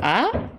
Ah?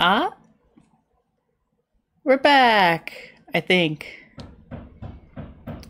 Ah? We're back, I think.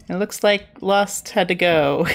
It looks like Lost had to go.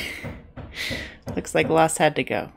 looks like Lost had to go.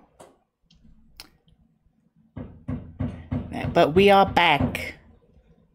But we are back.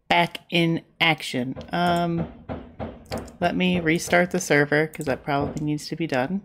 Back in action. Um, let me restart the server because that probably needs to be done.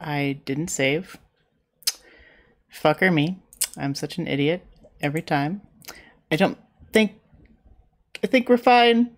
I didn't save. Fucker me. I'm such an idiot every time. I don't think... I think we're fine.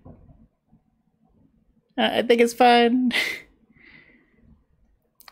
I think it's fine.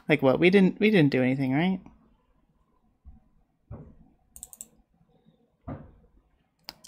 like what? We didn't we didn't do anything, right?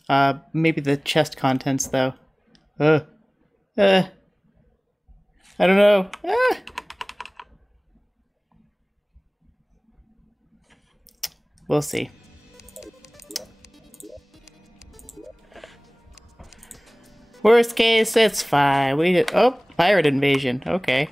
Uh maybe the chest contents though. Uh. Uh. I don't know. Ah. We'll see. Worst case, it's fine. We did. Oh, pirate invasion. Okay.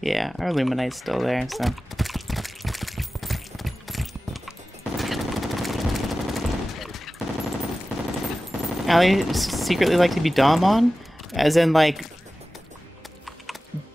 Yeah, our Luminite's still there, so. Allie secretly like to be Dom on? As in, like,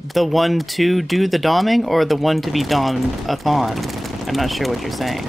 the one to do the doming or the one to be domed upon? I'm not sure what you're saying.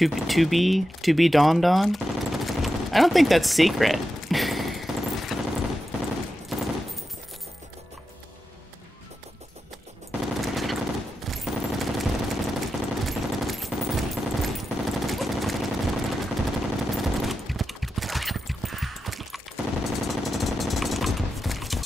To, to be to be domed on? I don't think that's secret.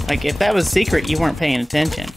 like, if that was secret, you weren't paying attention.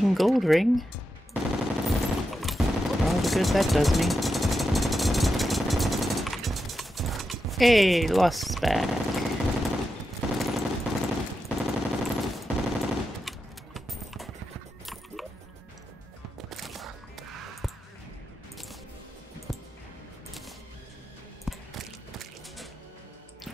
Gold ring. all the good that does me. Hey, lost back.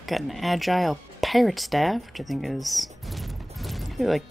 Got an agile pirate staff, which I think is like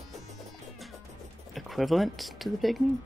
equivalent to the pygmy,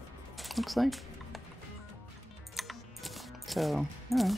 looks like. So. I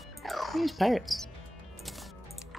use pirates.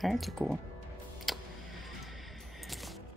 Pirates are cool.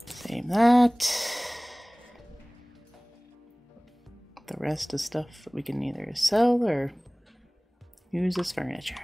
Same that. The rest is stuff that we can either sell or use as furniture.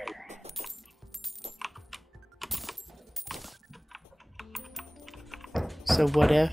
So what if,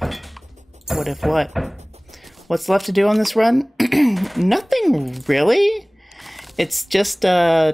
what if what? What's left to do on this run? Nothing really. It's just, uh,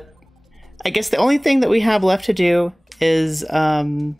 I guess the only thing that we have left to do is um,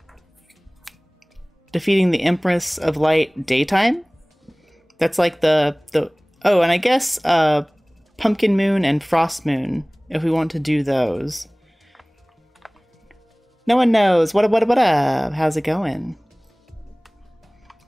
defeating the Empress of Light daytime. That's like the, the oh, and I guess uh, Pumpkin Moon and Frost Moon, if we want to do those. No one knows. What, what, what, up? How's it going?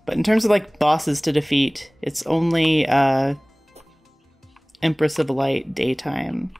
But in terms of like bosses to defeat, it's only uh, Empress of Light daytime.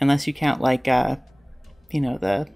Unless you count like uh, you know the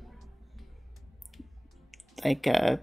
like uh,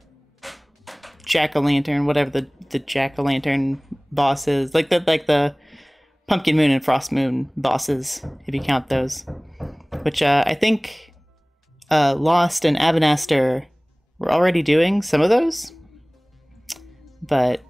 jack o' lantern, whatever the the jack o' lantern bosses, like the like the pumpkin moon and frost moon bosses, if you count those. Which uh, I think uh, Lost and Avanaster we're already doing some of those, but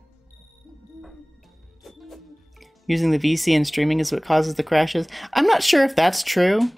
using the VC and streaming is what causes the crashes. I'm not sure if that's true.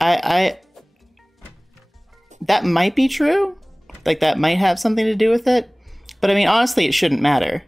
I, I that might be true. Like that might have something to do with it. But I mean, honestly, it shouldn't matter.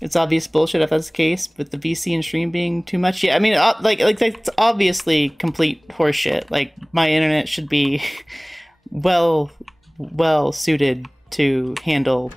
It's obvious bullshit if that's the case, with the VC and stream being too much. Yeah, I mean, uh, like, like that's obviously complete horseshit. Like, my internet should be well, well suited to handle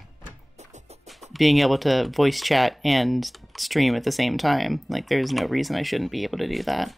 being able to voice chat and stream at the same time. Like, there's no reason I shouldn't be able to do that.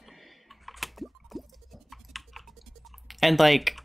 And like,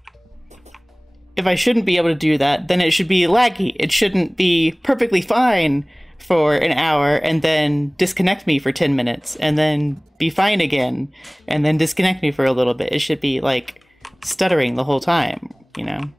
if I shouldn't be able to do that, then it should be laggy. It shouldn't be perfectly fine for an hour and then disconnect me for 10 minutes and then be fine again and then disconnect me for a little bit. It should be like stuttering the whole time, you know?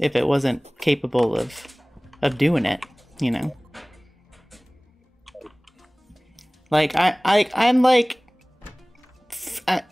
If it wasn't capable of of doing it, you know. Like I I I'm like I,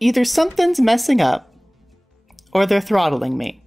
either something's messing up or they're throttling me.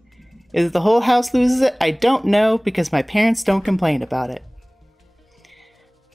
Is the whole house loses it? I don't know because my parents don't complain about it.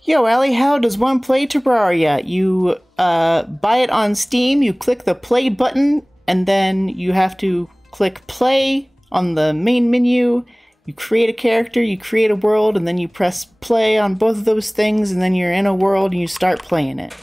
Yo, Allie, how does one play Terraria? You uh, buy it on Steam, you click the play button, and then you have to click play on the main menu. You create a character, you create a world, and then you press play on both of those things, and then you're in a world and you start playing it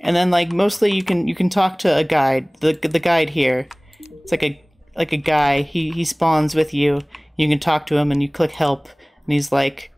and then like mostly you can you can talk to a guide the the guide here it's like a like a guy he he spawns with you you can talk to him and you click help and he's like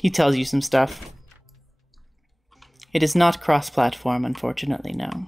he tells you some stuff. It is not cross-platform unfortunately no.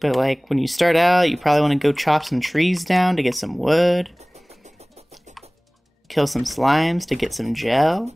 But like when you start out you probably want to go chop some trees down to get some wood. Kill some slimes to get some gel.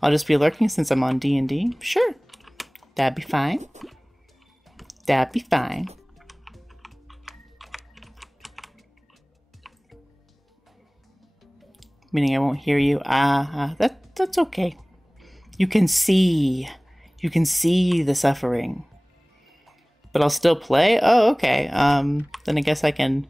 I'll just be lurking since I'm on D&D sure. That'd be fine. That'd be fine. Meaning I won't hear you. Ah, uh, that that's okay. You can see. You can see the suffering. But I'll still play? Oh, okay. Um, then I guess I can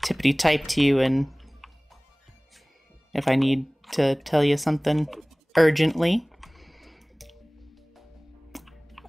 tippity type to you and if I need to tell you something urgently.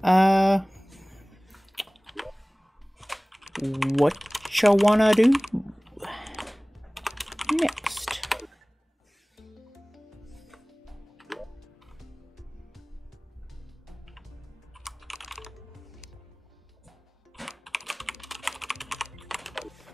Uh, what you wanna do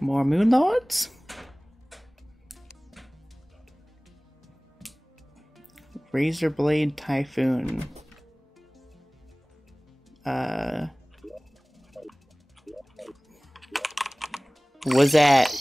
More moon lords? Razor Blade Typhoon. Uh, was that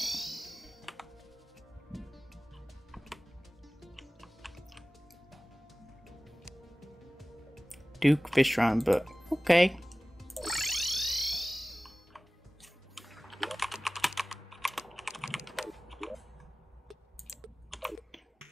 Duke Fishron book? Okay.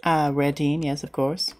Uh, Red Team, yes, of course.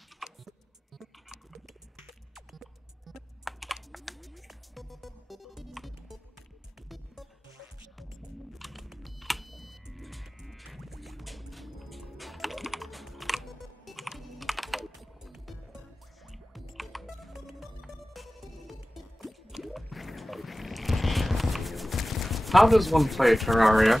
How does one play Terraria?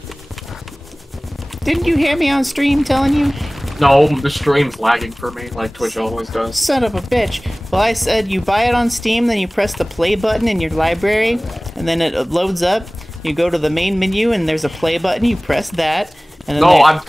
Didn't you hear me on stream telling you? No, the stream's lagging for me, like Twitch always does. Son of a bitch. Well, I said you buy it on Steam, then you press the play button in your library, and then it loads up. You go to the main menu, and there's a play button. You press that, and then no, I'm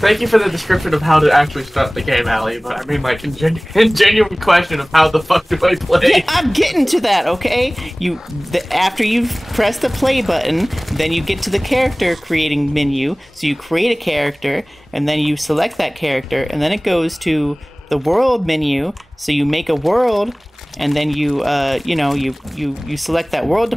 Thank you for the description of how to actually start the game, Allie, but I mean, like, in, gen genuine question of how the fuck do I play? Yeah, I'm getting to that, okay? You, the, After you've pressed the play button, then you get to the character creating menu, so you create a character, and then you select that character, and then it goes to the world menu, so you make a world, and then you, uh, you know, you, you, you select that world to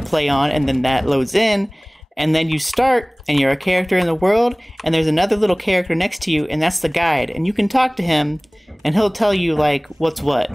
play on, and then that loads in, and then you start and you're a character in the world and there's another little character next to you and that's the guide and you can talk to him and he'll tell you like what's what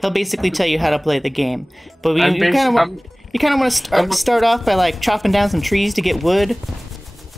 he'll basically tell you how to play the game but you, you kind of want you kind of want to start, start off by like chopping down some trees to get wood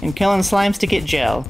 and killing slimes to get gel.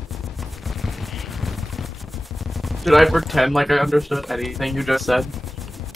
Did I pretend like I understood anything you just said?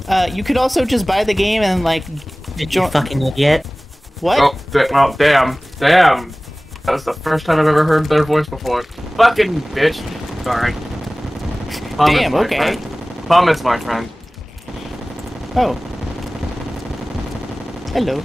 Uh, you could also just buy the game and like You join. fucking idiot. What? Oh, da- well, oh, damn, damn. That was the first time I've ever heard their voice before. Fucking bitch. Sorry. Pumice, Damn, okay. friend. Pumice, my friend. Oh. Hello.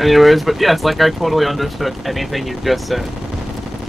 Anyways, but yes, like I totally understood anything you just said.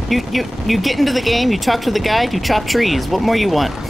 You you you get into the game. You talk to the guy. You chop trees. What more you want?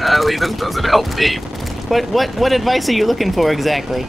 Allie, this doesn't help me. What what what advice are you looking for exactly?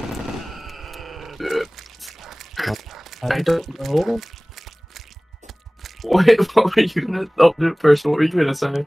I don't know. Wait, what were you gonna? Oh, dude, first, what were you gonna say?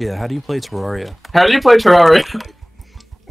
Yeah, how do you play Terraria? How do you play Terraria?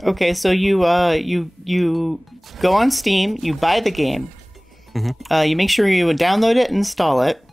Okay, so you uh you you go on Steam. You buy the game. Uh, you make sure you download it, install it,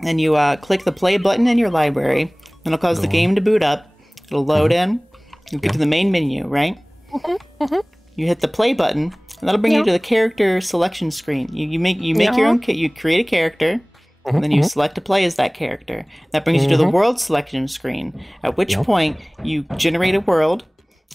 and you uh, click the play button in your library. And it'll cause the game to boot up. It'll load in. You get to the main menu, right? Mm-hmm, mm-hmm. You hit the play button, and that'll bring you to the character selection screen. You, you make you make your own ca- you create a character, and then you mm-hmm. select to play as that character. That brings you to the world selection screen. At which point you generate a world,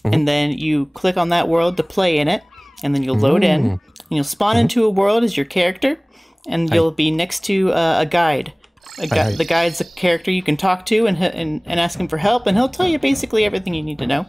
and then you click on that world to play in it, and then you'll load in, mm. and you'll spawn into a world as your character, and you'll be next to uh, a guide. A gu- the guide's a character you can talk to and, and and ask him for help, and he'll tell you basically everything you need to know.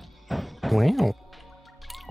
Wow.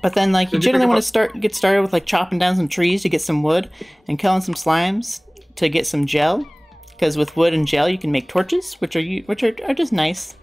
But then, like, you Did generally pick want to start get started with like chopping down some trees to get some wood, and killing some slimes to get some gel. Because with wood and gel, you can make torches, which are u- which are, are just nice.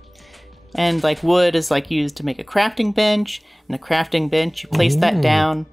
And like wood is like used to make a crafting bench, and the crafting bench you place that down,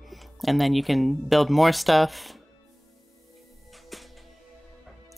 and then you can build more stuff.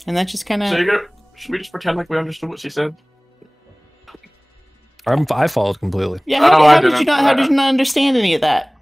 And that's just kind of So you gonna? Should we just pretend like we understood what she said? I'm, I followed completely. yeah. How, Oh, I how did you didn't. How did you not understand any of that?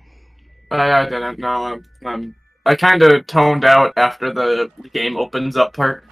I, I didn't know. Um, um, I kind of toned out after the game opens up part.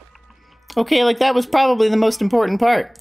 Okay, like that was probably the most important part.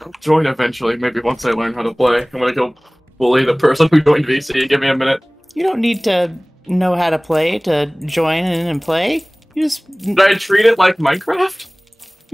I'll join eventually, maybe once I learn how to play. I'm gonna go bully the person who joined VC. Give me a minute. You don't need to know how to play to join in and play. You just Should I treat it like Minecraft?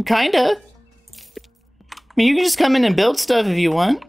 kinda. I mean, you can just come in and build stuff if you want.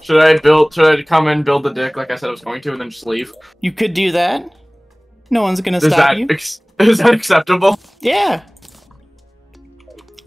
Should I build? Should I come in, build the dick like I said I was going to, and then just leave? You could do that. No one's gonna Is stop that you. ex- is that acceptable? Yeah.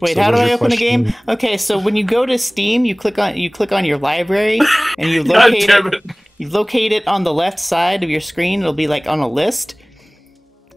Wait, So how do I open a game? Okay, so when you go to Steam, you click on you click on your library and you locate it, it! you locate it on the left side of your screen. It'll be like on a list.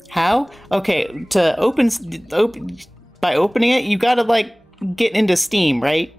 How? Okay, to open, open by opening it, you gotta like get into Steam, right?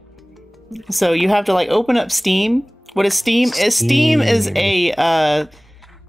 So you have to like open up Steam. What is Steam? Is Steam is a uh,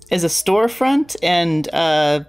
is a storefront and uh,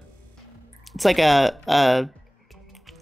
it's like a, a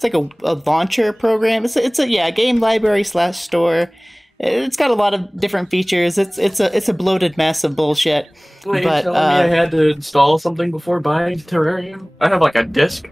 it's like a, a launcher program. It's a, it's a yeah game library slash store. It's got a lot of different features. It's it's a it's a bloated mess of bullshit. Wait, But, telling uh, me I had to install something before buying Terrarium? I have like a disc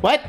What?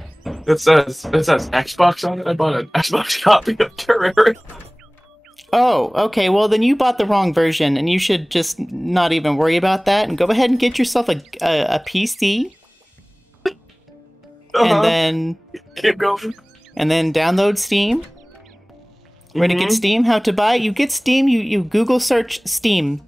It says it says Xbox on it. I bought an Xbox copy of Terrarium. Oh, okay. Well, then you bought the wrong version, and you should just not even worry about that, and go ahead and get yourself a a, a PC, Uh-huh. and then keep going. and then download Steam. Where to get Mhm. Steam? How to buy? You get Steam. You you Google search Steam.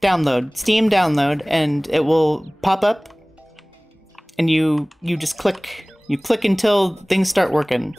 Download Steam. Download, and it will pop up. And you you just click. You click until things start working.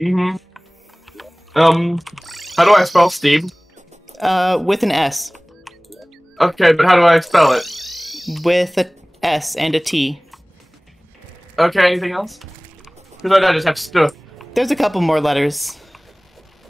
Mm-hmm. Um, how do I spell Steam? Uh, with an S, Okay, but how do I spell it? with a S and a T. Okay, anything else? Because I just have stuff. There's a couple more letters.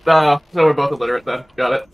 Uh, so we're both illiterate then. Got it.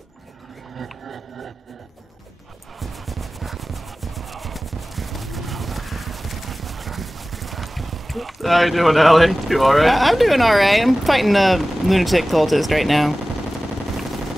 How you doing, Allie? You alright? I'm doing all right. I'm fighting a lunatic cultist right now.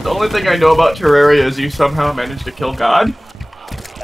The only thing I know about Terraria is you somehow managed to kill God.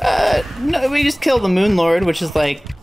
Uh, no, we just killed the Moon Lord, which is like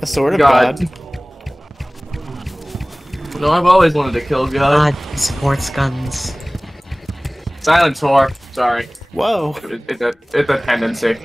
a sort of God. god. No, I've always wanted to kill God. God, supports guns. Silence whore. Sorry. Whoa. It, it's a it's a tendency.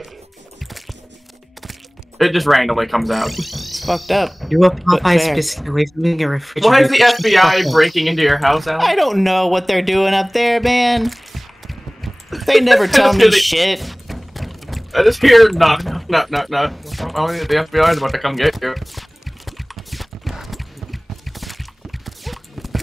It just randomly comes out. It's fucked up. You a But Popeye's fair. biscuit away from me, a refrigerator. Why is the FBI breaking into your house, Al? I don't know what they're doing up there, man. They never tell me shit. I just hear knock, knock, knock, knock, knock. Oh, the FBI is about to come get you.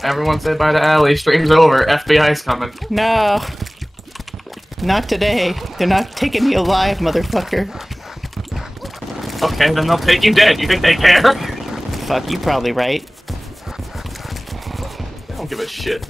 Everyone say bye to Allie. Stream's over. FBI's coming. No. Not today. They're not taking me alive, motherfucker. Okay, then they'll take you dead. You think they care? Fuck, you probably right. They don't give a shit.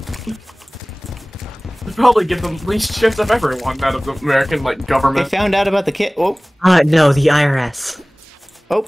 They probably get the least shifts of everyone out of the American like government. They found out about the kid. Oh, Uh, no, the IRS. oh.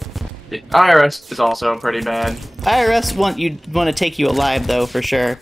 The IRS is also pretty bad. IRS want you want to take you alive though, for sure.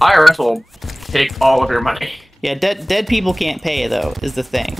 IRS will take all of your money. Yeah, dead dead people can't pay though, is the thing.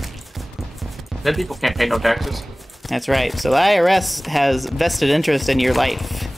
Dead people can't pay no taxes. That's right. So the IRS has vested interest in your life.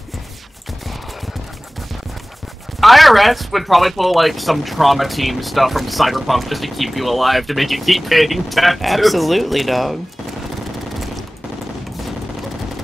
IRS would probably pull like some trauma team stuff from Cyberpunk just to keep you alive to make you keep paying taxes. Absolutely, dog.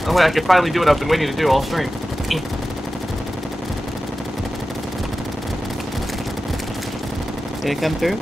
Oh wait, I can finally do what I've been waiting to do all stream. Did it come through?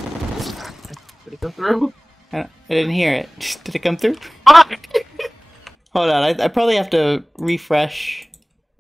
Did it come through? I, I didn't hear it. Did it come through? Hold on, I, I probably have to refresh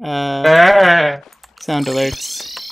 uh, Eh. sound alerts.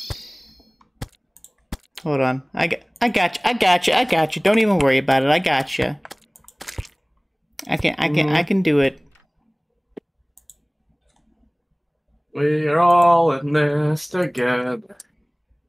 Hold on, I got, I got you, I got you, I got you. Don't even worry about it. I got you. I can, I can, I mm-hmm. can do it. We're all in this together.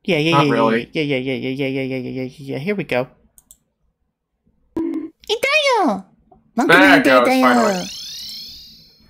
Yeah, yeah, Not yeah, really. yeah, yeah, yeah, yeah, yeah, yeah, yeah, yeah, yeah, yeah. Here we go. Itayo! There it goes, finally.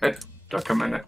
It took a minute.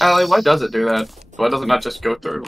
Allie, why does it do that? Why does it not just go through?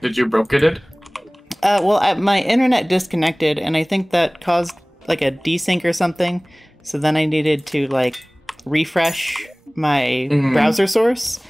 Did you broke it? Uh, well, I, my internet disconnected, and I think that caused like a desync or something. So then I needed to like refresh my Mhm. browser source,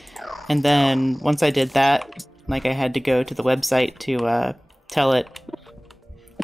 and then once I did that, like I had to go to the website to uh, tell it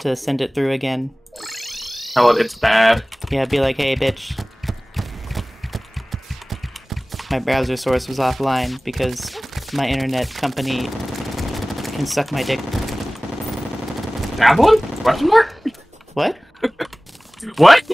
to send it through again. Tell it it's bad. Yeah, be like, hey, bitch. My browser source was offline because my internet company can suck my dick. That one? Question mark? What? What?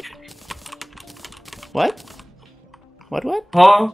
What? What? What? Huh?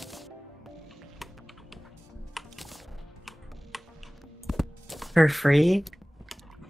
For free?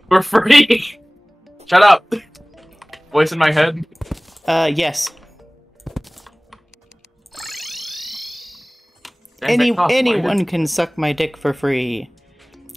We're free! Shut up! Voice in my head. Uh, yes. Damn, Any that cost money. anyone can suck my dick for free,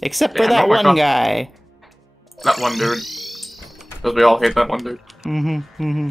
except for Damn, that that one cost- guy. That one dude. Because we all hate that one dude. Mm-hmm. Mm-hmm.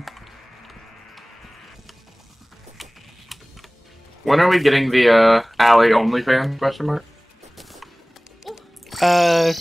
When are we getting the uh Allie OnlyFans question mark? Uh,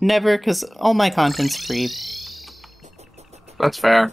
never, cause all my content's free. That's fair.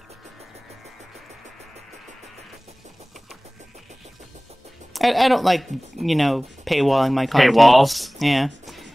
I, I don't like you know paywalling my content. Paywalls. Yeah.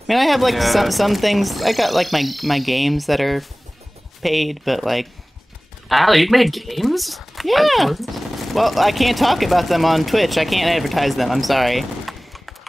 I mean, I have like Yeah. some some things. I got like my my games that are paid, but like Allie, you made games? yeah. Well, I can't talk about them on Twitch. I can't advertise them. I'm sorry.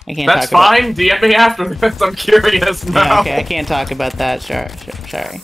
I can't That's talk about. fine. DM me after this. I'm curious now. Yeah, okay, I can't talk about that. Sure, sure, sorry.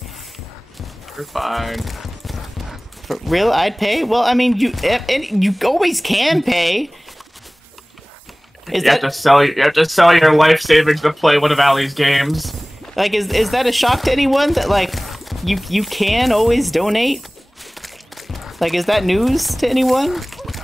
You're fine. For real, I'd pay. Well, I mean, you eh, and you always can pay. Is you that have to sell. You have to sell your life savings to play one of Allie's games. like is is that a shock to anyone that like you you can always donate? Like, is that news to anyone?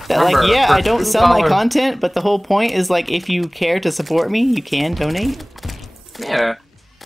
That like, yeah, I don't sell my content, but the whole point is like, if you care to support me, you can donate. Yeah.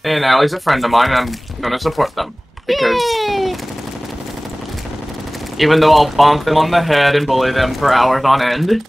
And Allie's a friend of mine. and I'm gonna support them because Yay! even though I'll bonk them on the head and bully them for hours on end,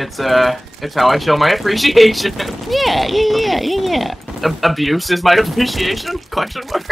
it's uh, it's how I show my appreciation. Yeah, yeah, yeah, yeah, yeah. Ab- Abuse is my appreciation? Question mark.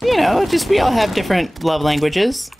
You know, just we all have different love languages.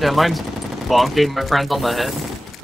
Yeah, mine's bonking my friends on the head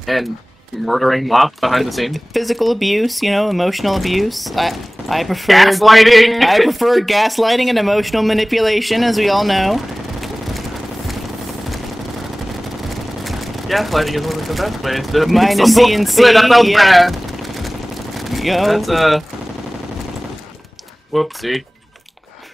and murdering Mop behind the scenes. Physical abuse, you know, emotional abuse. I I prefer Gaslighting. I prefer gaslighting and emotional manipulation, as we all know. Gaslighting is one of the best ways to is so- CNC, Wait, that's so yeah. bad. Yo. That's uh. Whoopsie.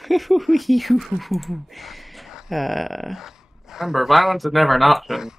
uh, Remember, violence is never an option.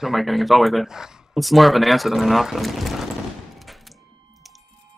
Who am I kidding? It's always there. It's more of an answer than an option.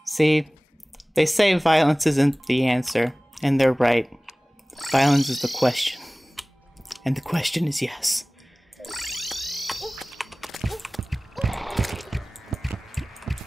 see, they say violence isn't the answer, and they're right. Violence is the question. And the question is yes.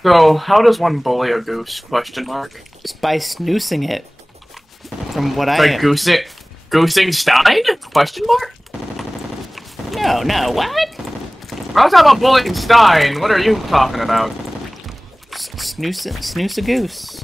So, how does one bully a goose? Question mark. Just by snoozing it. From what I Like am. goosing, goosing Stein? Question mark. No, no, what? I was talking about bullying Stein. What are you talking about? S- Snooze, snooze a goose.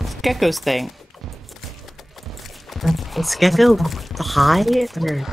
It's Gecko's thing. Is Gecko high? Or...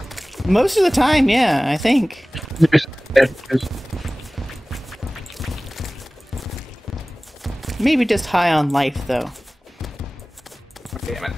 Most of the time, yeah, I think. Maybe just high on life, though. Damn it.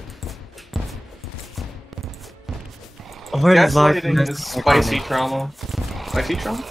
Or large Gaslighting amounts is of spicy alcohol. trauma. Spicy trauma?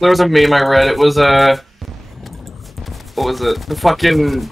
There was a meme I read. It was Uh, what was it? The fucking.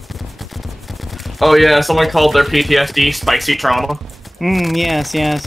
Oh yeah, someone called their PTSD spicy trauma. Hmm, yes, yes.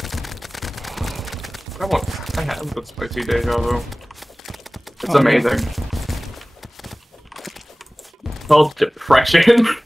I want. I have the spicy deja vu. It's Oh, amazing. It's called depression.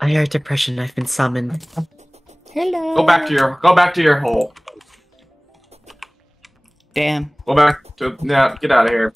I heard depression. I've been summoned. Hello. go back to your. Go back to your hole. Damn. Go back to. Yeah, get out of here.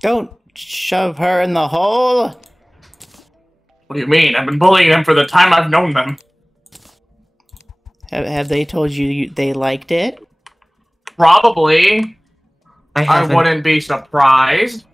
Don't shove her in the hole. What do you mean? I've been bullying them for the time I've known them. Have, have they told you, you they liked it? Probably. I I wouldn't be surprised.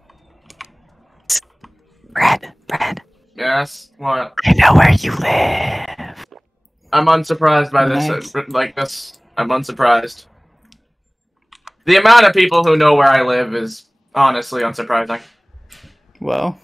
Brad, Brad. Yes. What? I know where you live. I'm unsurprised by this. Nice. uh, like this, I'm unsurprised. The amount of people who know where I live is honestly unsurprising. Well,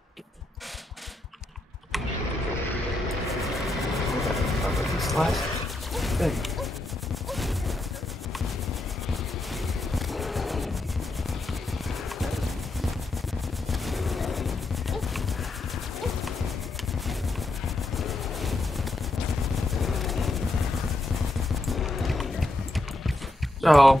So,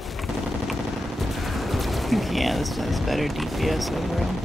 yeah, this has better DPS overall.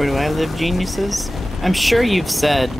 Where do I live, geniuses? I'm sure you've said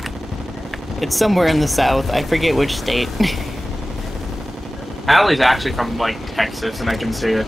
it's somewhere in the south. I forget which state. Allie's actually from like Texas, and I can see it.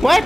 what?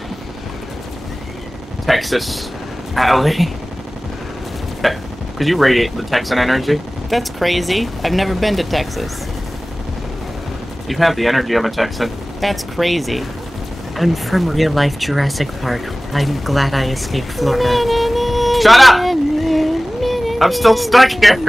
Texas, Allie. Te- Could you radiate the Texan energy? That's crazy. I've never been to Texas. You have the energy of a Texan. That's crazy. I'm from real life Jurassic Park. I'm glad I escaped Florida. Shut up! I'm still stuck here.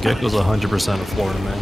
Gecko's 100% a Florida man.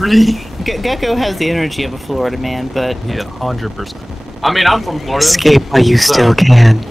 Really? Ge- Gecko has the energy of a Florida man, but Yeah, 100%. I mean, I'm from Florida. Escape while you So- still can.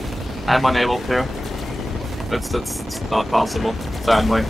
I'm unable to. It's, it's, it's not possible, sadly.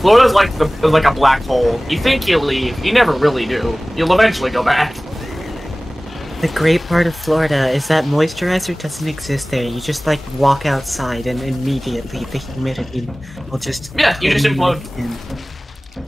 Florida's like the like a black hole. You think you leave, you never really do. You'll eventually go back. The great part of Florida is that moisturizer doesn't exist there. You just like walk outside and immediately the humidity will just. Yeah, you just implode. in.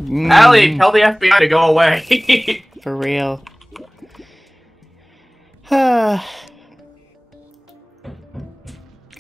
Mm, Allie, tell the FBI to go away. for real. Can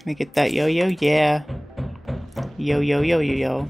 I get that yo-yo? Yeah. Yo yo yo yo yo.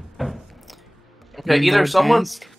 okay, either someone's mask.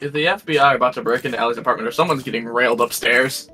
is the FBI about to break into Allie's apartment, or someone's getting railed upstairs.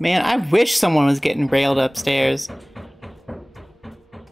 Man, I wish someone was getting railed upstairs.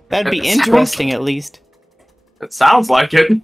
That'd be it interesting, sounds... at least. It sounds like it.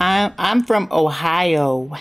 I'm I'm from Ohio.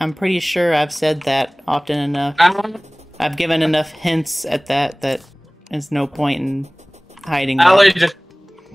I'm pretty sure I've said that often enough. Um, I've given enough hints at that that there's no point in hiding. Allie, just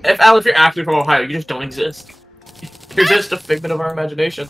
if Allie, if you're actually from Ohio, you just don't exist. You're just a figment of our imagination.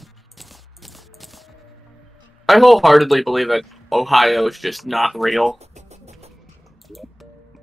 I wholeheartedly believe that Ohio is just not real.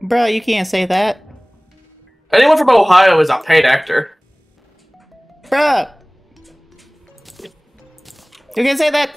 Bro, you can't say that. Anyone from Ohio is a paid actor. Bro. You can't say that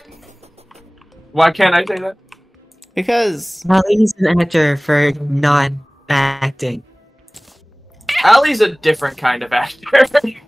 Why can't I say that? because Well, he's an actor for not acting. Allie's a different kind of actor.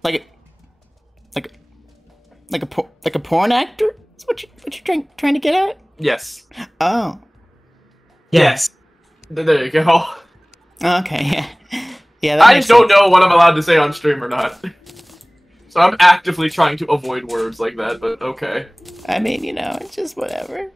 what? Like a, like a, like a por- like a porn actor? Is what you what you trying trying to get at? yes. Oh, Yes. Th- There you go. okay, yeah, yeah. I makes don't sense. know what I'm allowed to say on stream or not. So I'm actively trying to avoid words like that, but okay. I mean, you know, it's just whatever.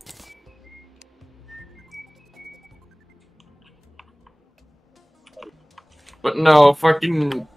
But no, fucking.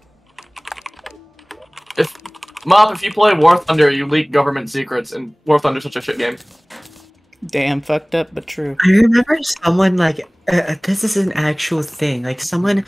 If Mop, if you play War Thunder, you leak government secrets, and War Thunder's such a shit game. Damn, fucked up, but true. I remember someone like uh, uh, this is an actual thing. Like someone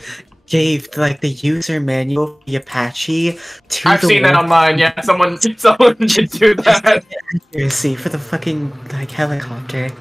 gave like the user manual of the Apache to I've the seen that online. Yeah, someone someone did do that. accuracy for the fucking like helicopter.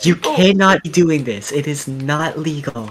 You cannot be doing this. It is not legal.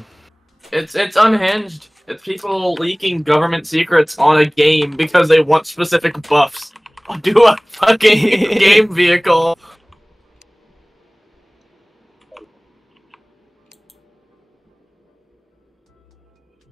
It's it's unhinged. It's people leaking government secrets on a game because they want specific buffs. I'll Do a fucking game vehicle.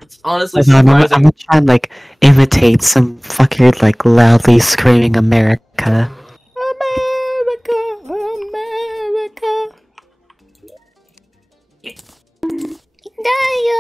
It's honestly Hold on, I'm, surprising. I'm gonna try and like imitate some fucker like loudly screaming America. America, America.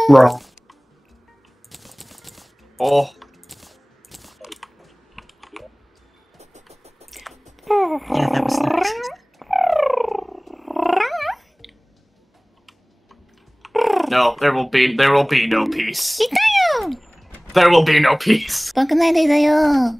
Daya. Oh, Yeah, that was nice. no, there will be there will be no peace. いたよ There will be no peace. バカないでだよ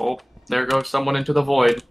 Oh, there goes someone into the void.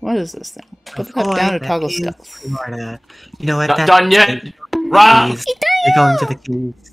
What is this thing? Put the Oh, cup down to that toggle is stealth. Florida. You know what? Not that- done yet. Keys. You're going to the keys.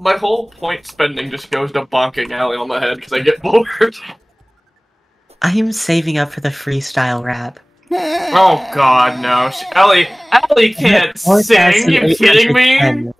My whole point spending just goes to bonking Allie on the head because I get bored. I'm saving up for the freestyle rap. oh god, no. Ellie, Ellie can't sing. You kidding me? I'm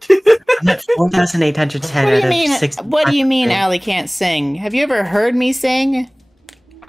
at 4,810 what do you mean? What do you mean Ellie can't sing? Have you ever heard me sing?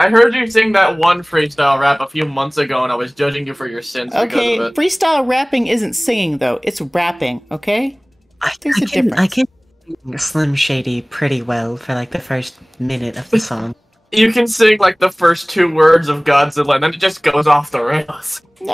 I heard you sing that one freestyle rap a few months ago and I was judging you for your sins Okay, because of it. freestyle rapping isn't singing though; it's rapping. Okay. I, There's I a can, I can sing Slim Shady pretty well for like the first minute of the song. You can sing like the first two words of Godzilla and then it just goes off the rails. No.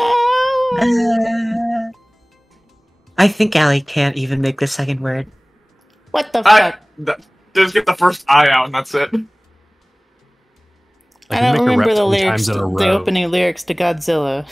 Uh, I think Allie can't even make the second word. What the I, fuck? th- just get the first I out and that's it. I, can don't remember the lyrics. times The opening lyrics to Godzilla.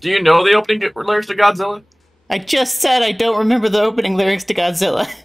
Do you know the opening lyrics to Godzilla? I just said I don't remember the opening lyrics to Godzilla.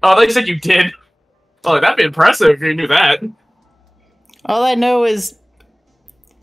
Oh, they said you did. Oh, that'd be impressive if you knew that. All I know is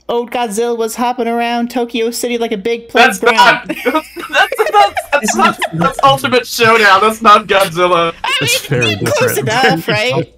old Godzilla was hopping around Tokyo City like a big plate That's brown. not. That's, that's, that's, that's, not, that's Ultimate Showdown. That's not Godzilla. It's very Close different. enough, right?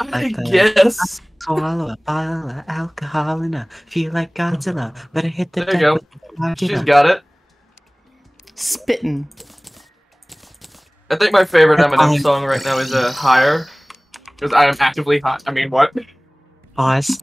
I guess. Swallow a bottle of alcohol and I feel like Godzilla, but I hit the There you go. She's got it. Spitting. I think my favorite That's Eminem fine. song right now is uh, Higher. Because I am actively hot. I mean, what? Pause.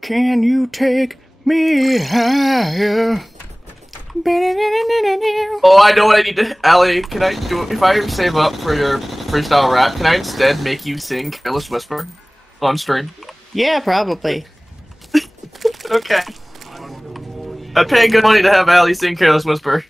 Can you take me higher? Oh, I know what I need to. Allie, can I do If I save up for your freestyle rap, can I instead make you sing Careless Whisper on stream? Yeah, probably. Okay. I pay good money to have Allie sing Careless Whisper.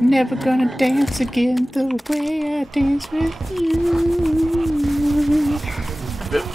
Never gonna dance again the way I dance with you.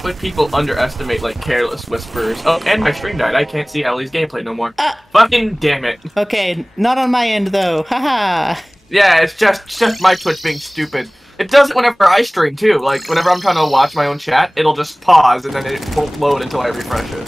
Like people underestimate like careless whispers. Oh, and my stream died. I can't see Ellie's gameplay no more. Ah. Fucking damn it. Okay, not on my end though. Haha. Yeah, it's just just my Twitch being stupid. It does it whenever I stream too. Like whenever I'm trying to watch my own chat, it'll just pause and then it won't load until I refresh it.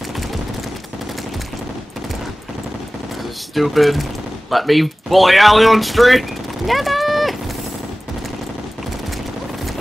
This is stupid. Let me bully Allie on stream. Never.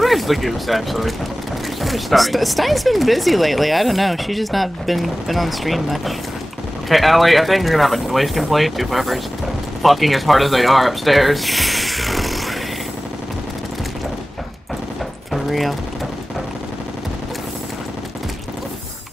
Where's the goose actually? Stein? St- Stein's been busy lately. I don't know. She's just not been been on stream much. Okay, Allie, I think you're gonna have a noise complaint to whoever's fucking as hard as they are upstairs. For real.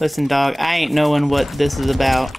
Listen, dog, I ain't knowing what this is about.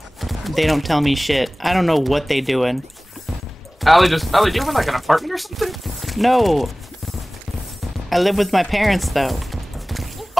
They don't tell me shit. I don't know what they doing. Allie, just Allie, do you have like an apartment or something? No. I live with my parents, though.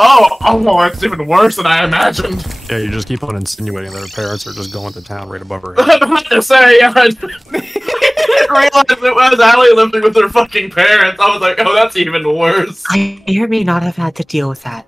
Oh, oh, well, that's even worse than I imagined. Yeah, you just keep on insinuating that her parents are just going to town right above her head. I'm about to say, yeah. I didn't realize it was Allie living with her fucking parents. I was like, oh, that's even worse. I may or may not have had to deal with that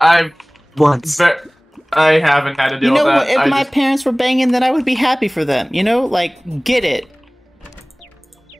I, once. bet I haven't had to deal You know, with what? that. if I my just- parents were banging, then I would be happy for them. You know, like get it.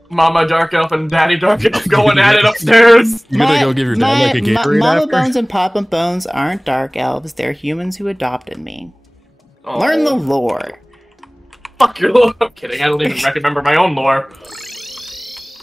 Mama Dark Elf and Daddy Dark Elf going at it upstairs. You gonna go give your dad like a my- Gatorade Mama after? Bones and Papa Bones aren't dark elves. They're humans who adopted me. Oh, Learn the oh. lore. Fuck your lore. I'm kidding. I don't even remember my own lore.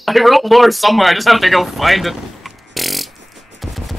I wrote lore somewhere. I just have to go find it.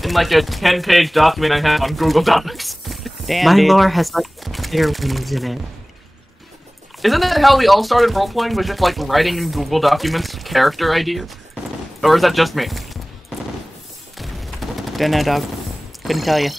In like a 10 page document I have on Google Docs. Damn, My dude. lore has like clear wings in it. Isn't that how we all started role playing? Was just like writing in Google documents character ideas? Or is that just me? Don't know, dog. Couldn't tell you.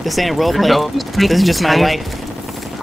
This ain't a role play. This is just my life.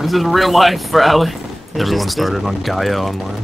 This is real life for Allie. This Everyone just- started on Gaia Online.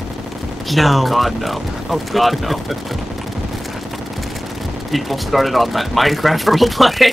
No. Oh god no. Oh god no. People started on that Minecraft roleplay.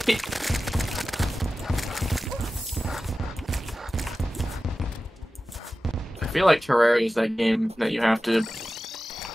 Feel like Terraria is that game that you have to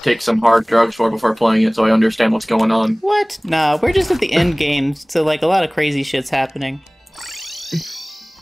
take some hard drugs for before playing it so I understand what's going on. What? Nah, we're just at the end game, so like a lot of crazy shit's happening.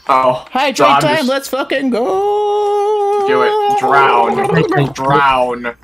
Oh. Hydrate so time, just- let's fucking go! Do it. Drown. Drown.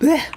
Blech.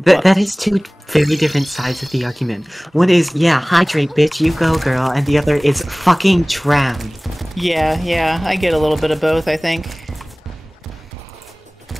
That, that is two very different sides of the argument. One is, yeah, hydrate, bitch, you go, girl, and the other is fucking drown. Yeah, yeah, I get a little bit of both, I think.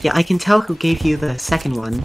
Yeah, I can tell who gave you the second one.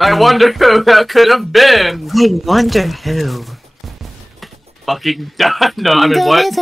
I wonder who that could have been. I wonder who. Fucking no, I mean what?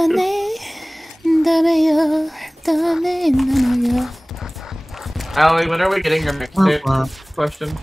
Allie, when are we getting your oh, mixtape? Wah, wah. Question.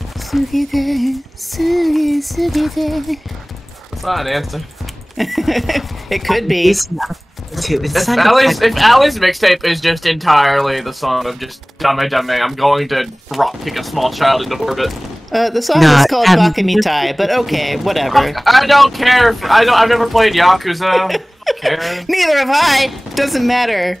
That's not an answer. it could be. It's not two. It's If not Allie's, a- if Allie's mixtape is just entirely the song of just Dame Dame, I'm going to drop kick a small child into orbit. Uh, the song Nah, is called um, Bakamitai, but okay, whatever. I don't care. If, I don't. I've never played Yakuza. Don't care. Neither have I. Doesn't matter.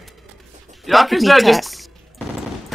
Yakuza Bakamitai. just.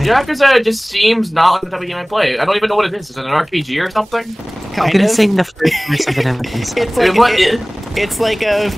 Yakuza just seems not like the type of game I play. I don't even know what it is. Is it an RPG or something? I'm gonna of. sing the first verse of it and It's Wait, like what it- is- it's like a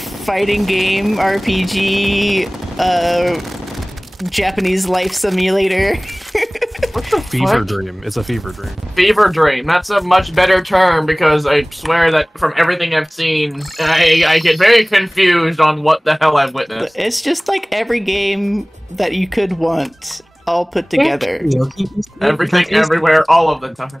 fighting game RPG, uh, Japanese life simulator. what the Fever fuck? dream. It's a fever dream. Fever dream. That's a much better term because I swear that from everything I've seen, I, I get very confused on what the hell I've witnessed. it's just like every game that you could want, all put together. Karaoke? Everything, everywhere, all of the time.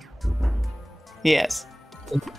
Yes.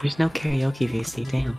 There's no karaoke, VC, damn.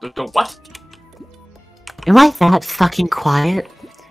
The, the what? Am I that fucking quiet?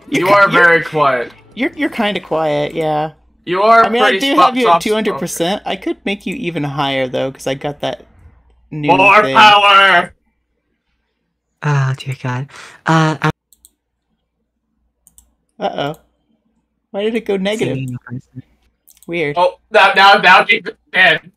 You You're- you're- very quiet. You're you're kind of quiet, yeah. You are. I mean, I do have you at two hundred percent. I could make you even higher though, because I got that new More thing. power. Oh, dear God. Uh, I'm Uh oh. Why did it go negative? singing a person. Weird. Oh, now, now, now, Jesus dead.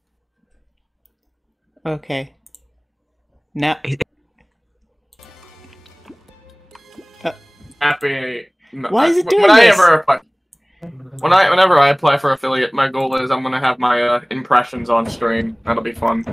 Okay. Now Happy. no, Why is it when- doing when I this? ever, When I, whenever I apply for affiliate, my goal is I'm gonna have my uh, impressions on stream. That'll be fun.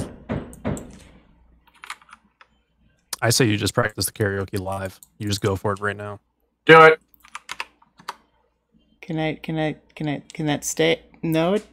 I say you just practice the karaoke live. You just go for it right now. Do it. Can I, can I, can I, can that stay? No, it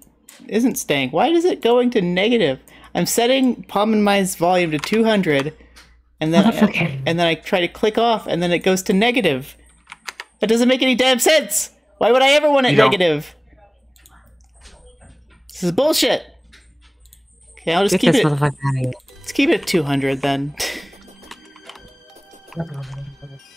isn't staying. Why is it going to negative? I'm setting Palm and Mine's volume to 200, and then, oh, Motherfucker. and then I try to click off, and then it goes to negative. That doesn't make any damn sense. Why would I ever want it You don't- negative? This is bullshit. Okay, I'll just Get keep it. motherfucker out of here. Let's keep it at 200 then.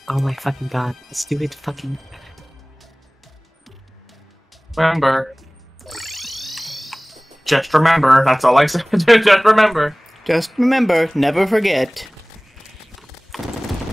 Oh my fucking god. Let's do it fucking. Remember. Just remember. That's all I said. Just remember. Just remember, never forget.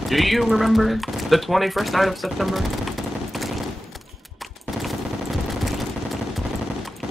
Do you remember the 21st night of September?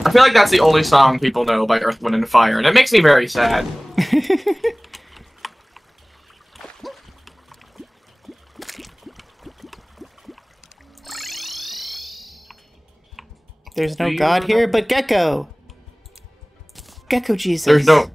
I feel like that's the only song people know by Earth, Wind, and Fire, and it makes me very sad. There's no god here remember- but Gecko. Gecko Jesus. There's no.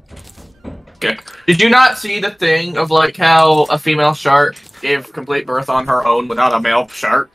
Okay. Did you not see the thing of like how a female shark gave complete birth on her own without a male shark?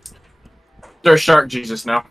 There's Shark Jesus now.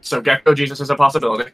So Gecko Jesus is a possibility.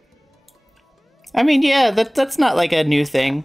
I mean, yeah, that that's not like a new thing.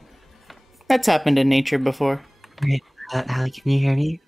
That's happened in nature before. Uh, Allie, can you hear me?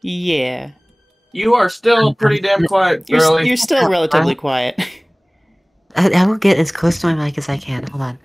Yeah. You are still pretty damn quiet, You're, you're still relatively quiet. I, I will get as close to my mic as I can. Hold on.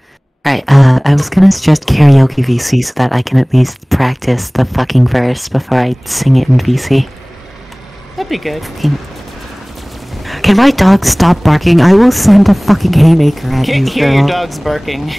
Alright, uh, I was gonna suggest karaoke VC so that I can at least practice the fucking verse before I sing it in VC. That'd be good. Can my dog stop barking? I will send a fucking haymaker at Can't you, hear girl. your dogs barking.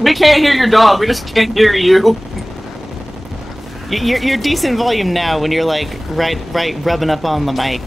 We can't hear your dog. We just can't hear you. You're, you're decent volume now when you're like right right rubbing up on the mic,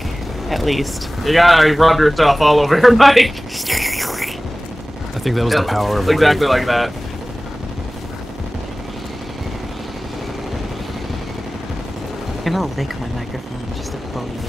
at least. You gotta rub yourself all over your mic. I think that was the power of exactly like that. I'm gonna lick my microphone just to bully you.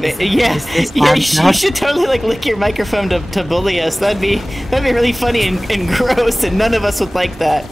Yeah, is yeah. You, sh- should totally like lick your microphone to, to bully us. That'd be that'd be really funny and, and gross, and none of us would like that.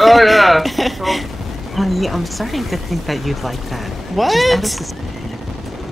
Oh yeah. Well, Honey, I'm starting to think that you'd like that. What?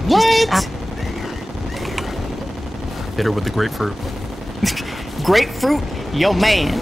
What? Hit her with the grapefruit. Grapefruit, yo man.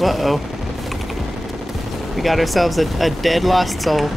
Uh oh. We got ourselves a, a dead lost soul.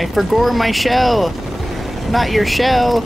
I forgore my shell. Not your shell.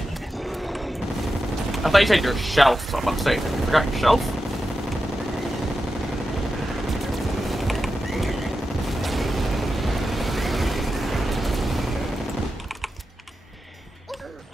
I thought you said your shelf. So I'm about to say, you forgot your shelf.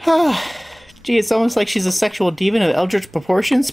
Gee, it's almost like she's a sexual demon of eldritch proportions.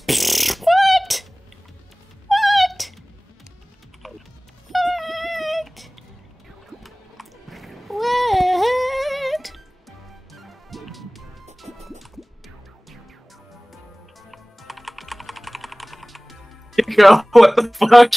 Go. What the fuck?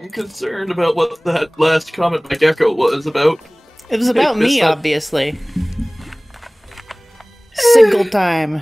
I'm concerned about what that last comment by Gecko was about. It was about Hey, me, this, obviously. Single time.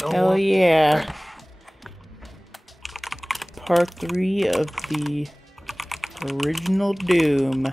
No Hell one- yeah. Part 3 of the original Doom.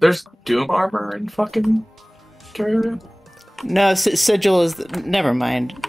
There's Doom armor in fucking Terraria? No, S- Sigil is. The- never mind.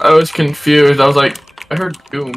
I was confused. I was like, I heard Doom.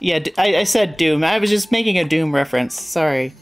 Yeah, I said Doom. I was just making a Doom reference. Sorry.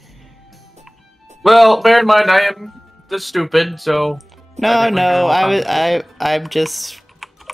Well, bear in mind I am the stupid, so No, I no, I was I I'm just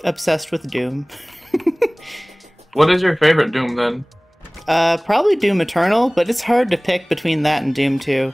obsessed with Doom. what is your favorite Doom then? Uh, probably Doom Eternal, but it's hard to pick between that and Doom 2.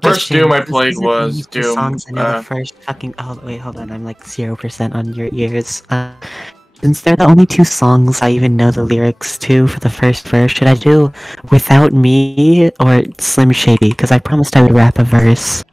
First Doom I played was any of the Doom, Songs I know uh, the first fucking. Oh wait, hold on. I'm like zero percent on your ears. Uh, since they're the only two songs I even know the lyrics to for the first verse, should I do "Without Me" or "Slim Shady"? Because I promised I would rap a verse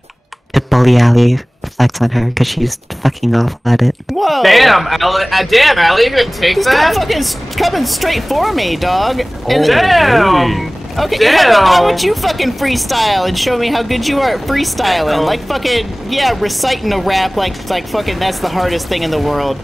to bully Allie, flex on her because she's fucking awful at it. Whoa! Damn, Allie, uh, damn, Allie, you gonna take This that? fucking coming straight for me, dog. And Oh. Damn! Okay, how about, how Damn. about you fucking freestyle and show me how good you are at freestyling? Like fucking yeah, reciting a rap like like fucking that's the hardest thing in the world.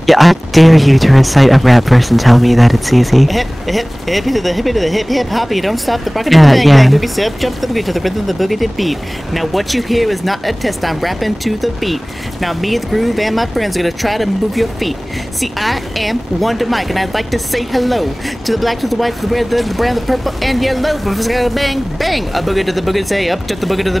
Yeah, I dare you to recite a rap verse and tell me that it's easy. Hip hip hip to the hip to the hip hip hoppy, don't stop the rocket Yeah, bang yeah. bang boogie step jump the boogie to the rhythm the boogie to beat. Now what you hear is not a test, I'm rapping to the beat. Now me the groove and my friends are gonna try to move your feet. See I am Wonder Mike and I'd like to say hello to the black to the white to the red the, the brown the purple and yellow. But it's got a bang bang a boogie to the boogie say up to the boogie to the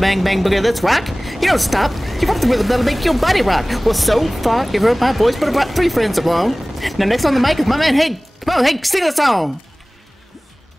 bang bang boogie let's rock. You don't stop. You rock the rhythm that'll make your body rock. Well so far you've heard my voice but I brought three friends along. Now next on the mic is my man Hey. Come on, hey, sing a song.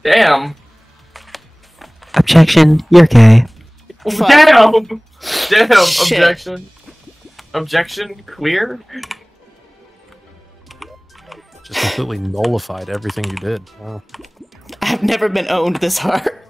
Damn. Objection, you're gay. Fuck. Damn! Damn, Shit. objection. Objection, queer? Just completely nullified everything you did. Wow. I've never been owned this hard.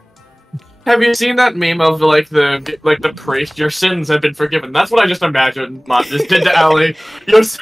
Have you seen that meme of like the like the priest? Your sins have been forgiven. That's what I just imagined. Mom just did to Allie. Your s-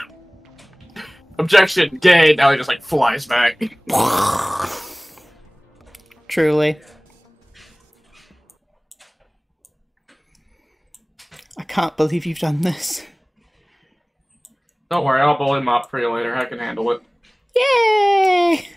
objection, gay. Now he just like flies back. Truly. I can't believe you've done this. Don't worry, I'll bully up for you later. I can handle it. Yay!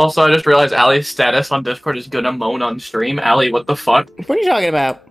Also, I just realized Allie's status on Discord is gonna moan on stream. Allie, what the fuck? What are you talking about?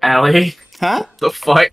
Allie, Huh? the fuck?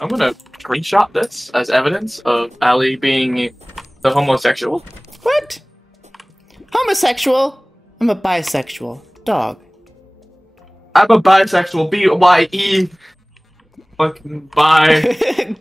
I'm gonna screenshot this as evidence of Allie being the homosexual. What? Homosexual? I'm a bisexual. Dog. I'm a bisexual. B Y E. Fucking bi.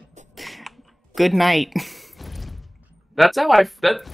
Good night. That's how I. That.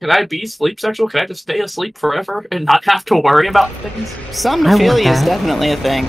Can I be sleep sexual? Can I just stay asleep forever and not have to worry about things? Somnophilia I is definitely a thing.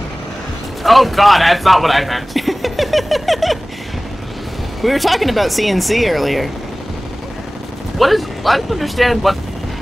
Oh god, that's not what I meant. We were talking about CNC earlier. what is? I don't understand what.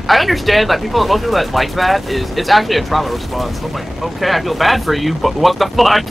I understand that people, most people that like that is it's actually a trauma response. I'm like, okay, I feel bad for you, but what the fuck?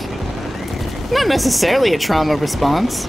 Not necessarily a trauma response.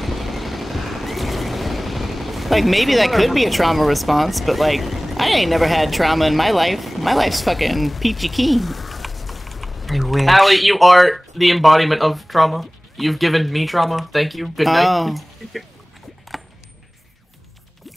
Like maybe that could be a trauma response, but like I ain't never had trauma in my life. My life's fucking peachy keen. I wish. Allie, you are the embodiment of trauma. You've given me trauma. Thank you. Good night. Oh.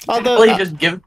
Although Allie, uh, just give.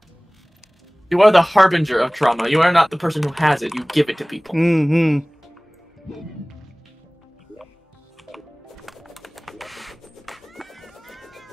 You are the harbinger of trauma. You are not the person who has it. You give it to people. mm-hmm.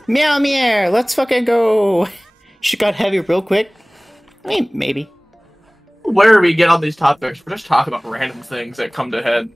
Meow meow, let's fucking go. She got heavy real quick. I mean, maybe. Where we get on these topics, we're just talking about random things that come to head.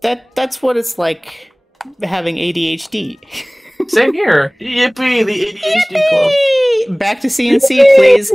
That that's what it's like having ADHD. Same here. Yippee, the ADHD club. Back to CNC, please.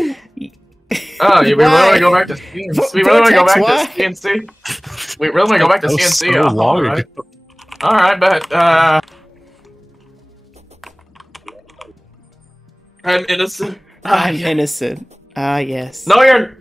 Oh, you we really want to go back to CNC? Vo- We really want to go Vortex, back to CNC? We really want to go back to CNC? so Oh, long All right, all right, but, uh... I'm innocent. Ah, I'm innocent. Ah, yes. No, you're...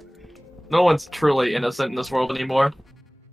No one's truly innocent in this world anymore.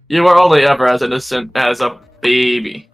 You are only ever as innocent as a baby.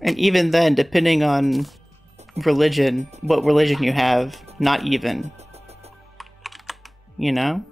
And even then, depending on religion, what religion you have, not even. You know?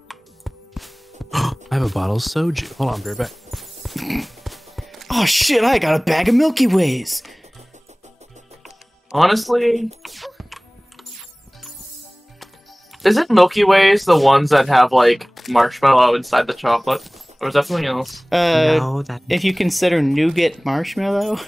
I have a bottle of soju. Hold on, I'll be right back. Oh shit, I got a bag of Milky Ways! Honestly... Is it Milky Ways the ones that have, like, marshmallow inside the chocolate? Or is that something else? Uh, no, that if you consider nougat marshmallow.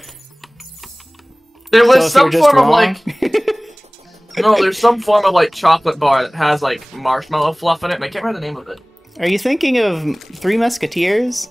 There was if you're some just form of, like... No, there's some form of like chocolate bar that has like marshmallow fluff in it. and I can't remember the name of it. Are you thinking of Three Musketeers?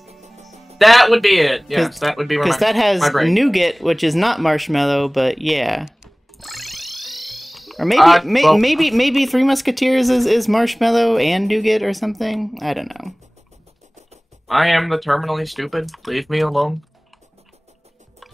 That would be it. Yes, that would be where Because my, that has my brain. nougat, which is not marshmallow, but yeah. Or maybe, Uh, may, well- maybe, maybe Three Musketeers is, is marshmallow and nougat or something. I don't know. I am the terminally stupid. Leave me alone.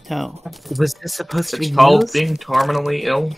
No. Was this supposed to It's be called news? being terminally ill.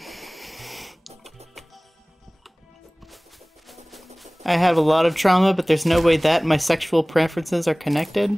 I have a lot of trauma, but there's no way that my sexual preferences are connected.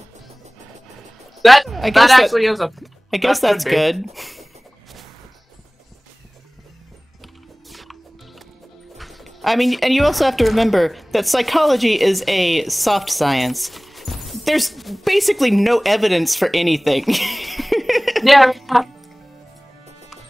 That I guess that that- actually is a. I guess That that's could be. good. I mean, and you also have to remember that psychology is a soft science. There's basically no evidence for anything. Yeah.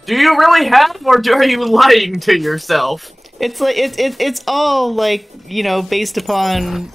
Do you really have, or are you lying to yourself? it's like it, it, it's all like you know based upon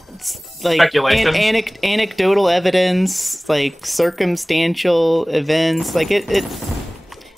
like Speculation. anec- anecdotal evidence, like circumstantial events. Like it, it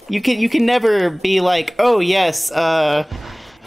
you can you can never be like, oh yes, uh,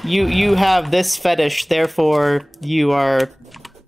you you have this fetish, therefore you are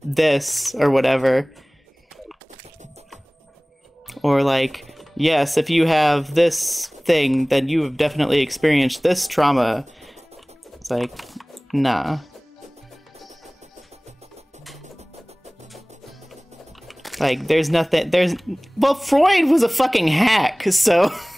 this or whatever. Or like, yes, if you have this thing, then you have definitely experienced this trauma. It's like, nah. Like, there's nothing. There's. Well, Freud was a fucking hack, so.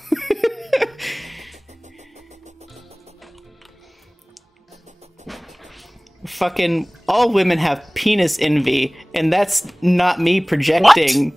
fucking. All women have penis envy, and that's not me projecting.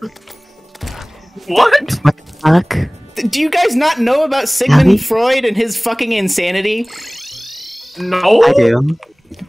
What? What the fuck? Do you guys not know about Sigmund Abby? Freud and his fucking insanity? No. I do.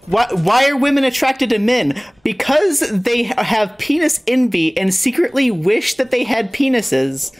Why, why are women attracted to men? Because they have penis envy and secretly wish that they had penises.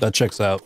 That checks out.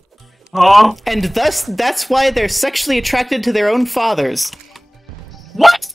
Oh. And thus, that's why they're sexually attracted to their own fathers. What?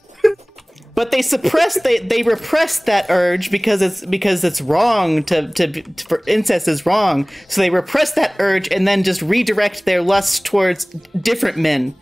But they suppress, they, they repress that urge because it's because it's wrong to, to, to for incest is wrong. So they repress that urge and then just redirect their lust towards different men.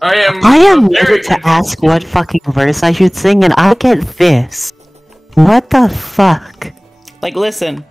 I am. I am very needed to ask what fucking verse I should sing, and I get this. What the fuck? Like, listen,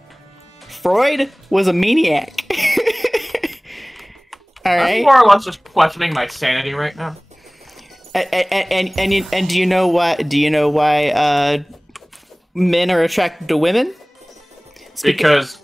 Freud was a maniac. All I'm more or less just questioning my sanity right now. And and and, and, and do you know why? Do you know why uh, men are attracted to women? Because.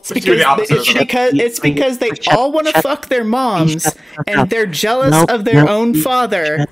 It's Let's do because, opposite of that. because it's because they all want to fuck their moms, shut the fuck and they're jealous Nope, of their nope, own father.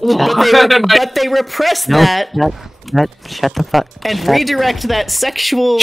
But they, What? but they repress No, that shut, shut, shut the fuck. and shut. redirect that sexual uh,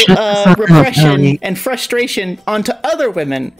fuck up, repression and frustration onto other women.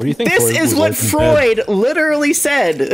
What do you think? This Freud is what like in? Freud literally said. Do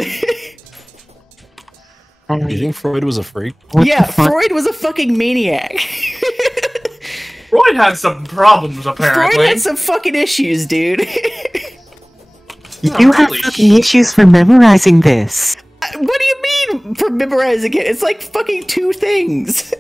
you think Freud was a freak? What yeah. Freud was a fucking maniac. Freud had some problems apparently. Freud had some fucking issues, dude. You have fucking issues for memorizing this. Uh, what do you mean for memorizing it? It's like fucking two things.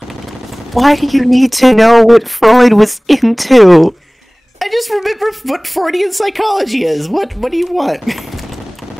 Why do you need to know what Freud was into? I just remember what Freudian psychology is. What what do you want?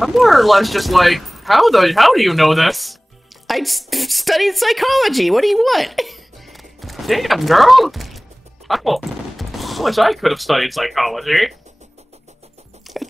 I'm more or less just like, how the how do you know this? I s- studied psychology. What do you want? Damn, girl. I I wish I could have studied psychology.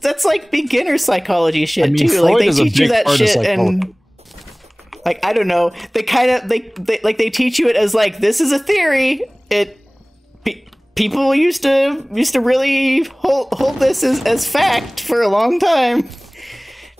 That's like beginner psychology shit I mean, too. Like they is teach you that shit and like I don't know. They kind of they, they like they teach you it as like this is a theory. It pe- people used to used to really hold hold this as as fact for a long time.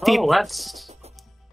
Oh, Peop- Oh, that's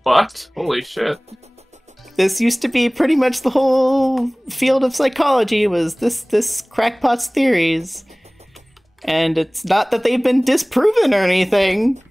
fucked. Holy shit. This used to be pretty much the whole field of psychology was this this crackpot's theories. And it's not that they've been disproven or anything.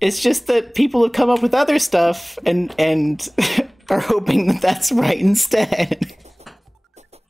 It's just that people have come up with other stuff and and are hoping that that's right instead.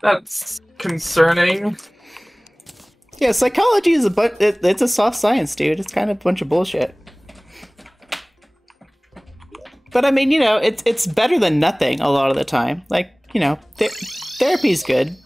That's concerning. Yeah, psychology is a but it, it's a soft science, dude. It's kind of a bunch of bullshit. But I mean, you know, it's it's better than nothing a lot of the time. Like, you know, th- therapy's good.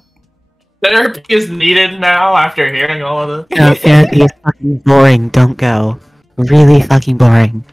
Therapy is needed now after hearing all of this. No, therapy is fucking boring. Don't go. Really fucking boring.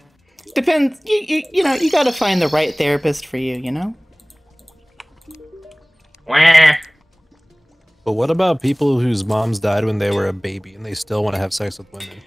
Depends. You, you you know you got to find the right therapist for you. You know. Wah. But what about people whose moms died when they were a baby and they still want to have sex with women?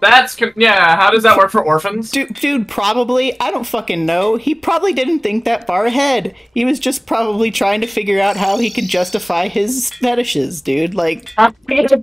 That's yeah. How does that work for orphans? Dude, dude, probably. I don't fucking know. He probably didn't think that far ahead. He was just probably trying to figure out how he could justify his fetishes, dude. Like, How do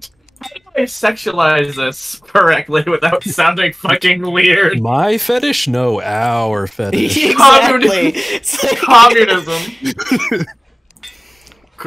I sexualize this correctly without sounding fucking weird? My fetish? No, our fetish. exactly. Communism.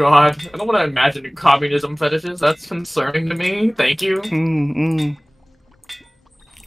God, I don't want to imagine communism fetishes. That's concerning to me. Thank you. Mm, mm.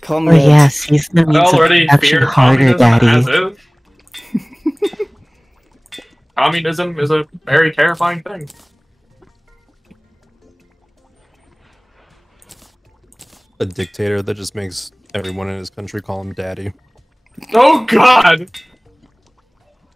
Oh yes, he's the I means of already production fear harder, communism daddy. is. communism is a very terrifying thing. A dictator that just makes everyone in his country call him daddy. Oh God!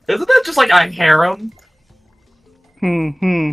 Isn't that just like a harem? Hmm, hmm.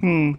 Hmm.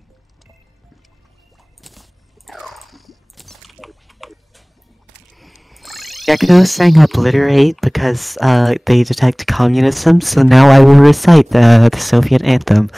Gekno sang obliterate because uh, they detect communism, so now I will recite the, the Soviet anthem.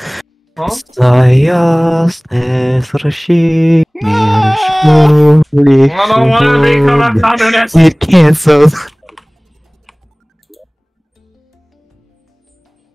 Huh? No! I don't want to become a communist! It cancels.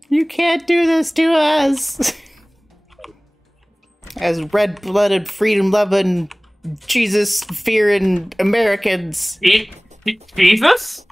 You can't do this to us! As red blooded, freedom loving, Jesus fearing Americans. E- Jesus?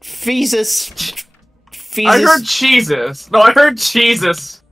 Fesus. Fesus. I heard Jesus. No, I heard Jesus.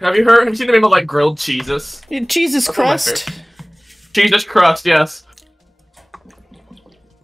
Have you heard? Have you seen the name of like grilled cheeses? Jesus That's one of my Christ. Jesus crust, yes.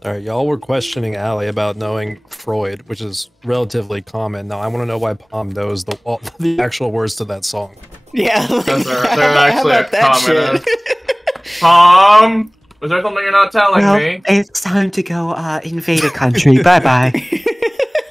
All right, y'all were questioning Allie about knowing Freud, which is relatively common. Now I want to know why Palm knows the all, the actual words to that song. Yeah. Those are- they're how actually about a that common- shit? Um, was there something you're not telling Well, me? it's time to go uh, invade a country. bye bye.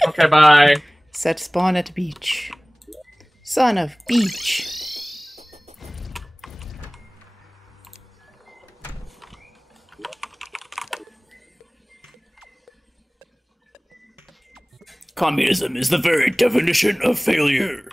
Okay, bye. Set spawn at beach. Son of beach. Communism is the very definition of failure.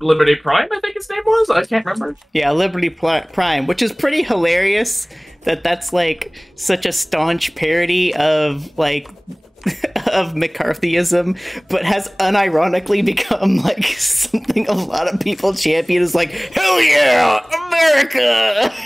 Liberty Prime, I think his name was. I can't remember. Yeah, Liberty Pl- Prime, which is pretty hilarious that that's like such a staunch parody of like of McCarthyism, but has unironically become like something a lot of people champion is like, hell yeah, America!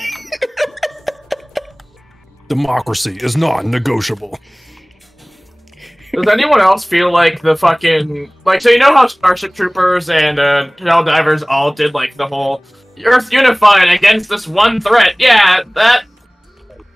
Democracy is not negotiable. Does anyone else feel like the fucking like? So you know how Starship Troopers and uh, Helldivers all did like the whole Earth unified against this one threat? Yeah, that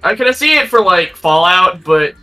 I could see it for like Fallout, but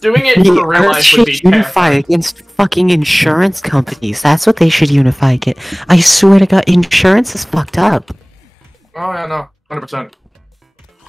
doing it The for real Earth life would be unify against fucking insurance companies. That's what they should unify against. I swear to God, insurance is fucked up. Oh yeah, no, hundred percent.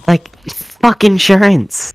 Like, fuck insurance.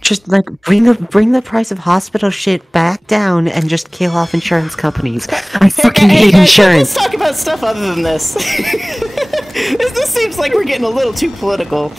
just like bring the bring the price of hospital shit back down and just kill off insurance companies. I fucking Hey, hate guys, insurance. Let's talk about stuff other than this. this. This seems like we're getting a little too political.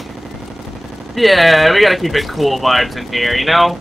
Yeah, we gotta keep it cool vibes in here, you know.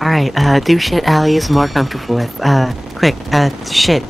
Alright, uh, do shit Allie is more comfortable with. Uh, quick, uh, shit.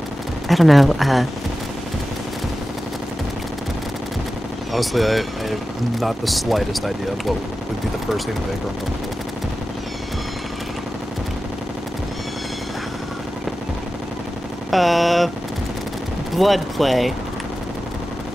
I don't know, uh, Honestly, I, I have not the slightest idea of what would be the first thing to make her uncomfortable. Uh, blood play.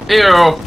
Ew.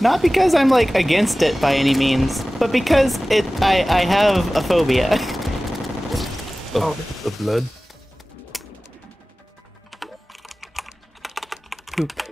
Not because I'm like against it by any means, but because it I I have a phobia. The, Oh. the blood. Poop.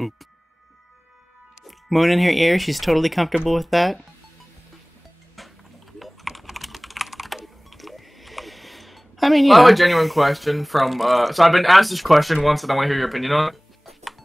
Poop. Moon in her ear, she's totally comfortable with that. I mean, you I have know, a genuine question from. Uh, so I've been asked this question once, and I want to hear your opinion on it.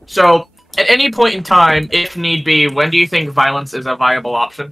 So, at any point in time, if need be, when do you think violence is a viable option?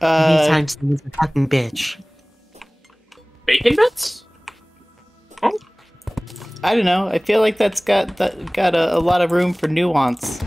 uh, anytime someone's a fucking bitch. Bacon bits? I don't know. I feel like that's got that got a, a lot of room for nuance.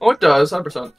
Oh, it does, hundred percent.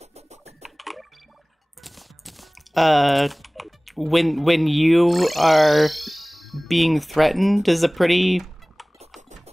uh, when when you are being threatened is a pretty,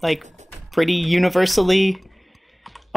like, pretty universally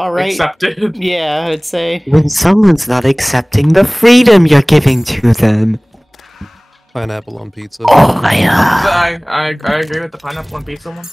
all right. Accepted. Yeah, I'd say. When someone's not accepting the freedom you're giving to them. Pineapple on pizza. Oh yeah. I, I I agree with the pineapple on pizza one.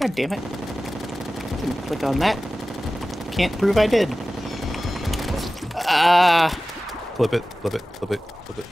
God damn it. Didn't click on that. Can't prove I did. Ah. Flip it, flip it, flip it, flip it.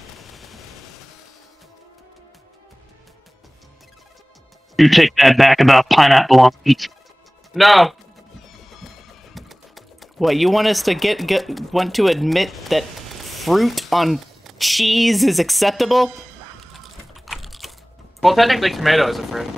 You take that back about pineapple on pizza. No. What you want us to get, get want to admit that fruit on cheese is acceptable? Well, technically, tomato is a fruit.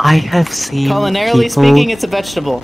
I have seen Culinarily people, speaking, it's a vegetable.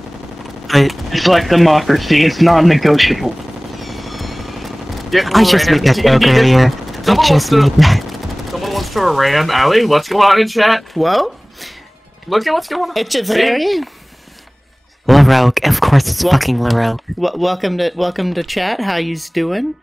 but It's like democracy, it's non-negotiable. Get I just made that joke earlier. I just wants made that. Someone wants to ram Allie. What's going on in chat? Well, Look at what's going on. it's a very LaRoque, of course it's Well- fucking LaRoque. w- welcome to welcome to chat. How yous doing?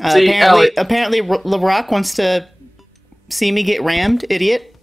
Uh, See, apparently, Allie- apparently, R- LaRock wants to see me get rammed, idiot.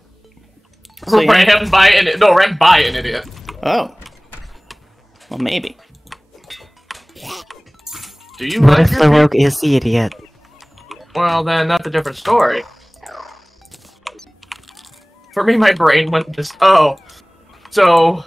So, yeah. Ram by an no, ram by an idiot. Oh. Well, maybe. Do you What like if your LaRoque is the idiot? Well, then that's a different story. For me, my brain went just oh, so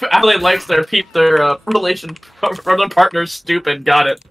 Allie likes their peep their uh, relation or their partner's stupid. Got it.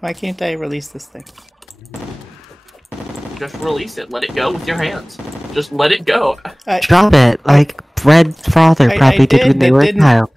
Why can't I release this thing? Just release it. Let it go with your hands. Just let it go. Drop it, like Bread Father I- I probably did, did, when they were a didn't- child.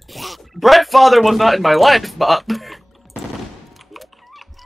Brett father was not in my life, but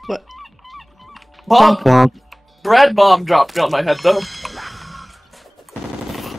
What? Mom, Womp womp. Brad bomb dropped on my head though.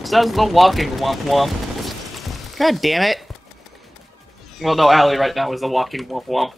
Says the walking womp womp. God damn it! Well, no, Allie right now is the walking womp womp.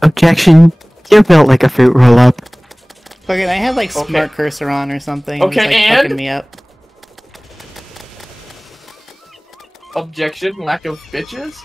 Objection. You're built like a fruit roll up. Fucking, I had like Okay. smart cursor on or something. It was, Okay, like, and? fucking me up. Objection, lack of bitches.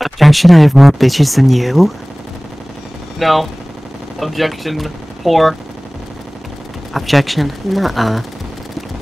Objection, I have more bitches than you. No. Objection, poor. Objection, nuh-uh.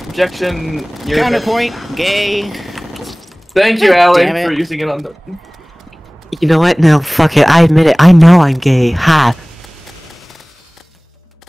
Objection, you're Counterpoint, gay. Thank you, God Allie, for using it on the. You know what? No, fuck it. I admit it. I know I'm gay. Ha.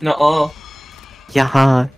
Nuh-uh. Yaha.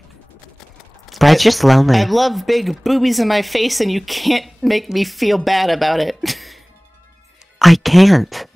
But it's just lonely. I love big boobies in my face, and you can't make me feel bad about it. I can't.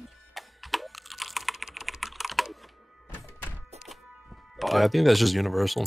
I think that's just universal.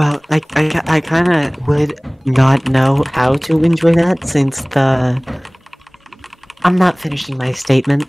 Well, I, I, I kind of would not know how to enjoy that since the. I'm not finishing my statement.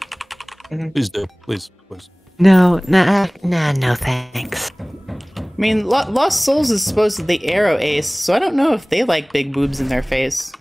Mm-hmm. Please do, please, please. No, nah, nah, no thanks. I mean, Lost Souls is supposed to supposedly aro ace, so I don't know if they like big boobs in their face.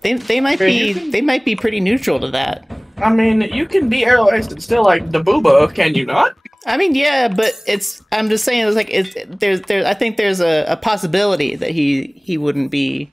They they might be they might be pretty neutral to that. I mean, you can be aro ace and still like the booba, can you not? I mean, yeah, but it's I'm just saying it's like it's there's there I think there's a, a possibility that he he wouldn't be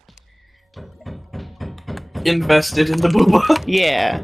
Invested in the booba. yeah.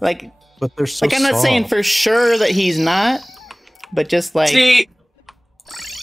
Like But they're so like I'm not saying for sure that he's not, but just like See,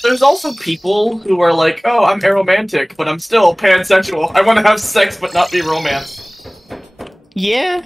there's also people who are like, oh, I'm aromantic, but I'm still pansexual. I want to have sex but not be romance. yeah.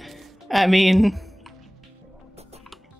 I mean,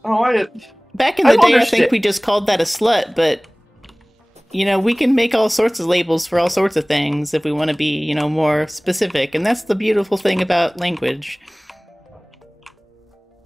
Oh, I. back in the don't day I understand. think we just called that a slut, but you know, we can make all sorts of labels for all sorts of things if we want to be, you know, more specific. And that's the beautiful thing about language.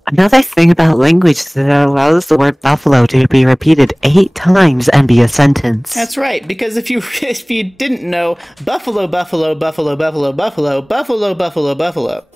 Another thing about language is that it allows the word buffalo to be repeated eight times and be a sentence. That's right, because if you if you didn't know, buffalo, buffalo, buffalo, buffalo, buffalo, buffalo, buffalo, buffalo.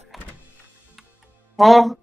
Huh?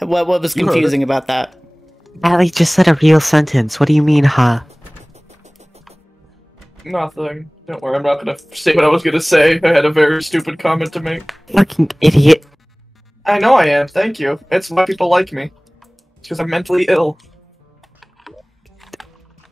What what was You heard it. confusing about that? Allie just said a real sentence. What do you mean, huh? Nothing. Don't worry, I'm not gonna say what I was gonna say. I had a very stupid comment to make. Fucking idiot. I know I am, thank you. It's why people like me. It's because I'm mentally ill.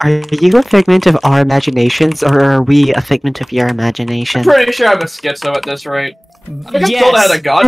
Are you a figment of our imaginations, or are we a figment of your imagination? I'm pretty sure I'm a schizo at this rate. I think I'm Yes. told I had a god.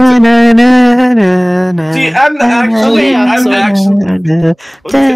Na, See, I'm actually- I'm actually- na, na,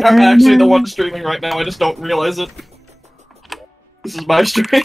I'm actually the one streaming right now, I just don't realize it. This is my stream.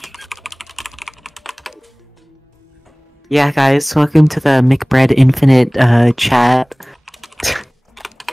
Yeah, guys, welcome to the McBread Infinite uh, chat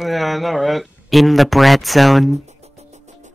yeah, I know, right? in the bread zone.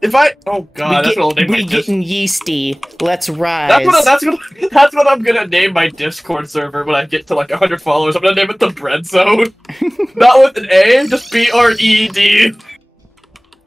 If I, oh god, we that's get, what I'll name my we dis- getting yeasty. Let's rise. That's what, that's what that's what I'm gonna name my Discord server when I get to like 100 followers. I'm gonna name it the Bread Zone, not with an A, just B R E D.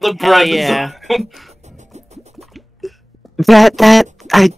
The Hell Bread yeah. Zone. That that I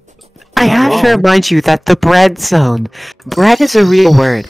I Not have to remind you that the bread zone. Bread is a real word.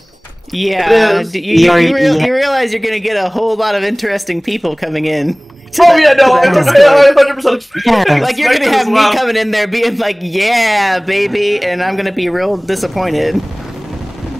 Yeah, you, you, You're- real, yeah. you realize you're gonna get a whole lot of interesting people coming in. To Oh that- yeah, no, to I, that I, 100% Yeah. Like you're gonna have me coming in there being like, "Yeah, baby," and I'm gonna be real disappointed.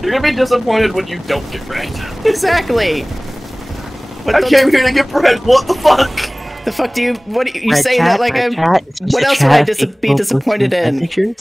You're gonna be disappointed when you don't get bread. Exactly. What I came here to get bread. What the fuck? the fuck do you? What do you, you Bread say chat, that like I'm? chat, what else chat would I dis- be disappointed in? pictures.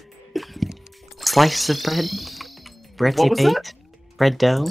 Slice of bread. Bread What was that? baked. Bread dough.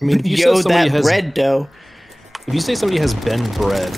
I mean, you Yo, that bread dough. If you say somebody has been bred,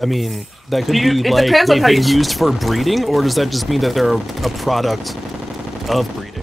I mean, that could you- be like they've been used for breeding, or does that just mean that they're a product of breeding?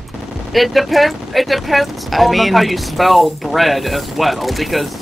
It depends. It depends I on mean- how you spell bread as well, because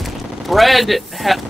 bread ha-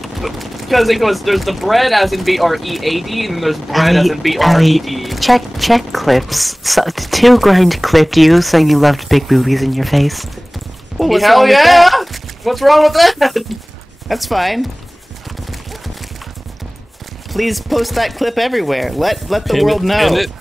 because it goes. There's the bread as in B R E A D, and then there's bread as in B R E D. Check check clips. So, two grind clipped you saying you loved big boobies in your face. Well, what's Hell yeah! What's wrong with that? That's fine. Please post that clip everywhere. Let let the Pin world it- know. pin it.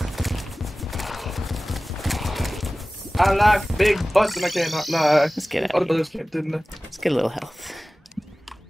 I like big butts and I cannot lie. Let's get Other out. brothers can't, didn't they? Let's get a little health.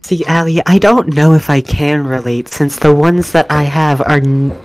See, Allie, I don't know if I can relate since the ones that I have are n-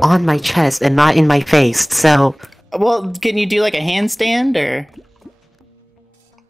on my chest and not in my face. So Well, can you do like a handstand or?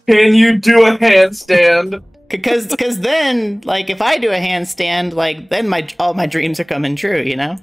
Can you do a handstand? Because because then like if I do a handstand like then my all my dreams are coming true. You know.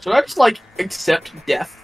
Should I just like accept death?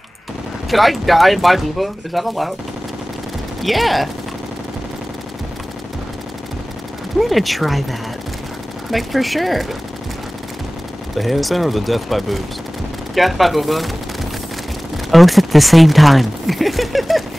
Can I die by booba? Is that allowed? Yeah. I'm gonna try that. Like for sure. The handstand or the death by boobs? Death by booba. Both at the same time.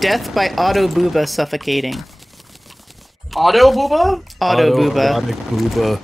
Death by auto booba suffocating. Auto booba? Auto booba. Booba.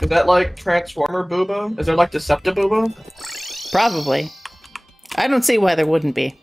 Is that like Transformer booba? Is there like Deceptive booba? Probably. I don't see why there wouldn't be.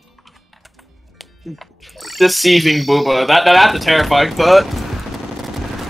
Deceiving booba. That, that that's a terrifying thought.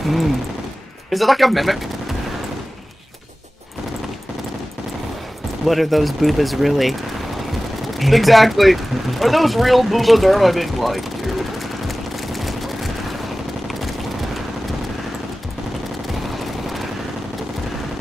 Hmm. Is it like a mimic? What are those boobas really? Exactly. Are those real boobas or am I being lied to?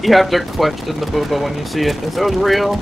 You have to question the booba when you see it. Is those real?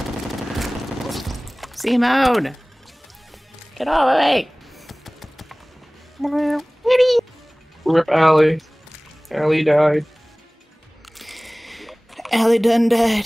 Simone! Get off of me! Rip Allie. Allie died. Allie done died.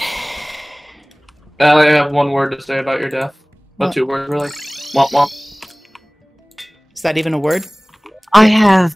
Allie, I have one word to say about your death. Not two words, really. Womp womp. Is that even a word? I have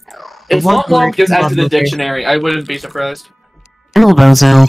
If One womp womp word gets added to the dictionary, I wouldn't be surprised. elbozo.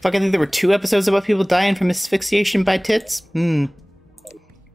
Fuck, I think there were two episodes about people dying from asphyxiation by tits. Hmm.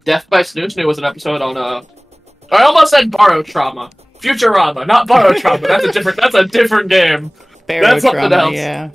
Death by Snu Snu was an episode on uh I almost said Barotrauma. Futurama, not borrow trauma. That's a different that's a different game. That's something Barotrauma, else. yeah.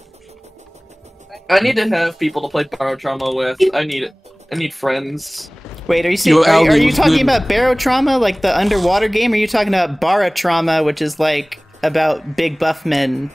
I need to have people to play Barotrauma with. I need it. I need friends. Wait, are you saying, Yo, are, are you talking good? about Barotrauma, like the underwater game? Or are you talking about Barotrauma, which is like about big buff men?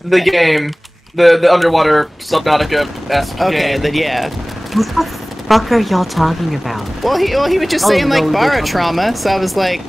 The game. The the underwater Subnautica esque Okay, game. then yeah. What the fuck are y'all talking about? Well, he well he was just Oh, saying like no, they're talking- Barotrauma, so I was like,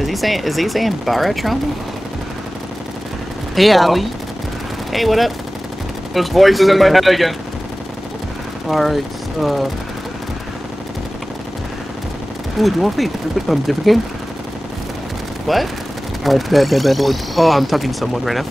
is he saying is he saying Barotrauma? Hey, Allie. Hey, what up? What Those voices in my head again. Alright, uh. Ooh, do you want to play a different, um, different game? What? Alright, bad, bad, bad boy. Oh, I'm talking to someone right now.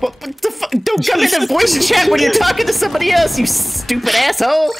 What, what the fuck? Don't come in into voice chat when you're talking to somebody else, you stupid asshole!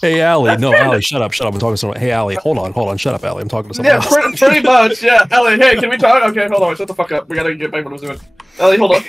Hey, Allie. No, Allie, shut up, shut up. I'm talking to someone. Hey, Allie, hold on, hold on. Shut up, Allie. I'm talking to someone Yeah, else. pretty, pretty much. Yeah, Ellie. Hey, can we talk? Okay, hold on. Shut the fuck up. We gotta get back to what I was doing. Ellie, hold on.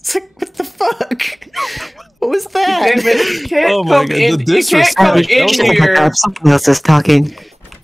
It's like, what the fuck? What was You that? can't, you can't Oh my come God, in. the You can't come in here. God, someone else is talking.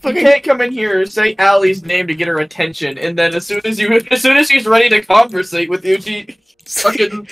You can't come in here say Allie's name to get her attention, and then as soon as you, as soon as she's ready to conversate with you, she fucking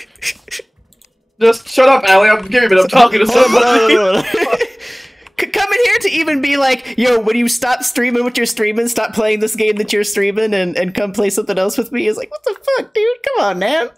just shut up, Allie. I'm giving it. I'm talking to somebody. hold on, hold Come in here to even be like, yo, when you stop streaming what you're streaming, stop playing this game that you're streaming, and, and come play something else with me is like, what the fuck, dude? Come on, man.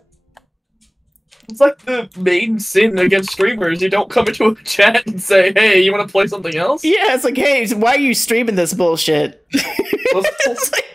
It's like the main sin against streamers. You don't come into a chat and say, "Hey, you want to play something else?" Yeah, it's like, hey, why are you streaming this bullshit? it's like,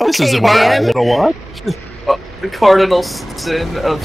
okay, This isn't what I man. want to watch. Uh, the cardinal sin of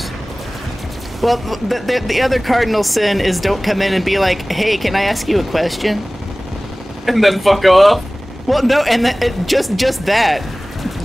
Well, the, the, the other cardinal sin is don't come in and be like, hey, can I ask you a question? and then fuck off. Well, no, and that, it, just just that,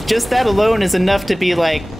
just that alone is enough to be like f-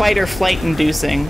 fight or flight inducing.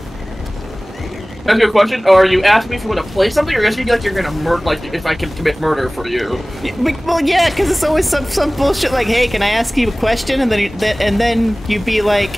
Ask you a question, or are you ask me if you want to play something, or you ask me like you're gonna murder, like if I can commit murder for you. Y- but- Well, yeah, because it's always some some bullshit like, hey, can I ask you a question? And then you, that, and then you'd be like.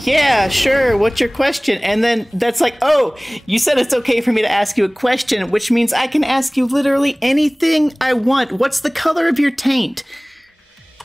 Yeah, sure. What's your question? And then that's like, oh, you said it's okay for me to ask you a question, which means I can ask you literally anything I want. What's the color of your taint?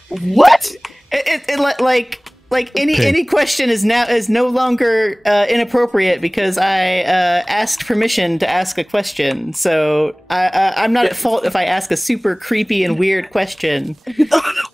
What? It, it, it like like any Okay. any question is now is no longer uh, inappropriate because I uh, asked permission to ask a question. So I, uh, I'm not at fault if I ask a super creepy and weird question. The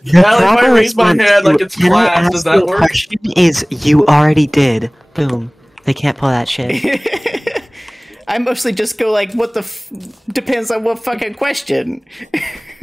if I raise my hand like it's "Can I class, ask does that a work?" question is you already did. Boom. They can't pull that shit. I mostly just go like, what the f- depends on what fucking question.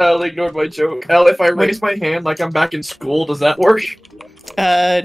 Al ignored my joke. Al, if I raise my hand like I'm back in school, does that work? Uh,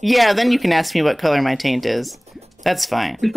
yeah, then you can ask me what color my taint is. That's fine.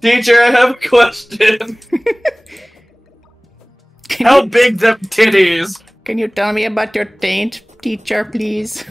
Teacher, I have a question. How you, big them titties? can you tell me about your taint, teacher, please?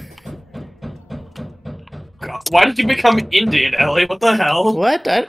God, why did you become Indian, Ellie? What the hell? What? I,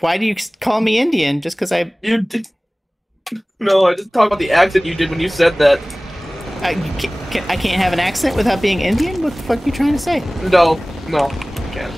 why do you call me Indian? Just because I You did. No, I just talk about the accent you did when you said that. I, you can, can, I can't have an accent without being Indian? What the fuck are you trying to say? No, no, you can't.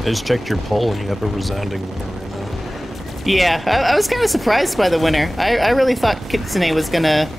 I just checked your poll and you have a resounding winner right now. Yeah, I, I was kind of surprised by the winner. I, I really thought Kitsune was gonna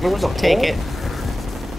was take poll? it.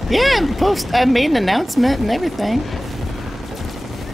Yeah, post. I made an announcement and everything.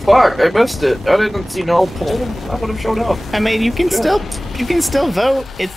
Fuck, I missed it. I didn't see no poll. I would have showed up. I mean, you can Yeah. still you can still vote. It's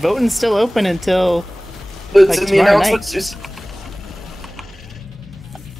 voting's still open until It's Like in the announcements. It's,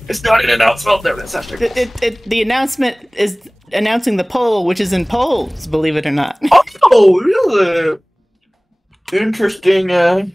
it's not an announcement. There, it, it, it, the announcement is announcing the poll, which is in polls. Believe it or not. Oh, really? Interesting. Uh,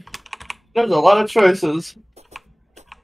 there's a lot of choices.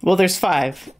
Well, there's five.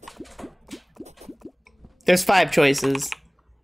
There's five choices.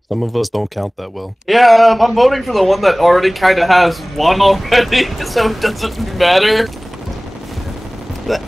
Some of us don't count that well. Yeah, um, I'm voting for the one that already kind of has one already, so it doesn't matter. But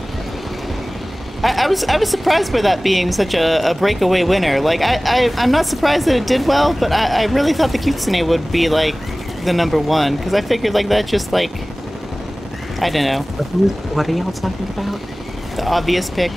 I, I was I was surprised by that being such a, a breakaway winner. Like I, I I'm not surprised that it did well, but I, I really thought the Kitsune would be like the number one because I figured like that just like I don't know what are y'all talking about? the obvious pick.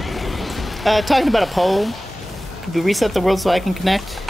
Uh, talking about a poll. Could we reset the world so I can connect?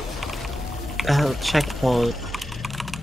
Oh, check poll.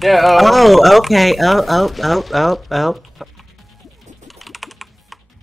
Yeah. Uh, Oh, okay. Oh, oh, oh, oh, oh.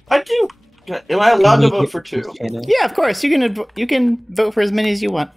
I do. Am I allowed to vote for two? Yeah, of course. You can you can vote for as many as you want.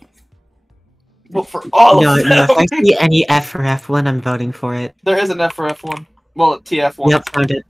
Vote for all No, of no, them. if I see any F for F one, I'm voting for it. There is an F for F one. Well, TF one. Yep, found it.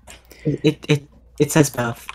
It it it says both.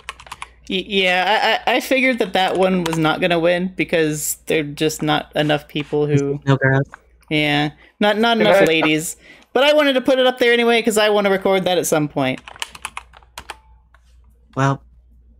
Y- yeah, I, I I figured that that one was not gonna win because there are just not enough people who No girls. Yeah, not not enough I- ladies. But I wanted to put it up there anyway because I want to record that at some point. Well,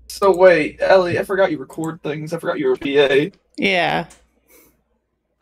So wait, Ellie, I forgot you record things. I forgot you were a PA. Yeah.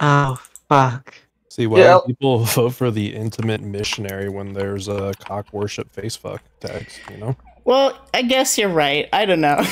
Oh fuck. See, why Yeah. people vote for the intimate missionary when there's a cock worship face fuck text? You know. Well, I guess you're right. I don't know.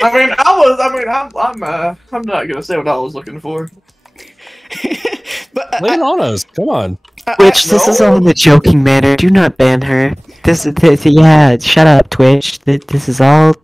I mean, I was. I mean, I'm. I'm. Uh, I'm not gonna say what I was looking for. but Lay it on us. Come on. I- Twitch, this is all in a joking manner. Do not ban her. This is this, yeah. Shut up, Twitch. This, this is all.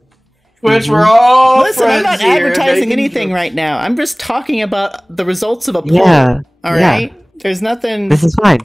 Twitch, Mhm. we're all. Listen, I'm not friends here, advertising anything jokes. right now. I'm just talking about the results of a poll. Yeah. All yeah. right. There's nothing. This is fine.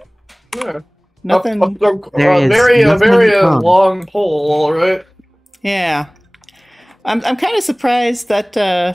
Yeah. nothing. A, a, a, There a is very, a very uh, long poll. All right. Yeah. I'm I'm kind of surprised that uh,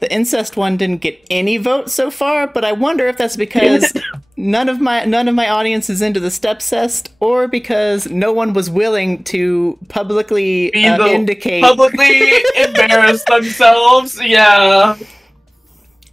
the incest one didn't get any votes so far, but I wonder if that's because none of my none of my audience is into the stepcest, or because no one was willing to publicly uh, indicate. Publicly embarrass themselves. Yeah.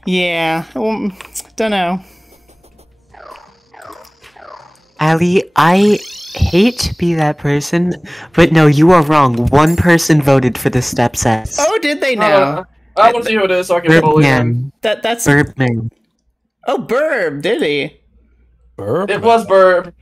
yeah, well, don't know. Allie, I hate to be that person, but no, you are wrong. One person voted for the stepcest. Oh, did they now? I want to see who it is so I can bully him. Birdman. that that's Birdman. oh, Burb, did he? Burp. It was Burb.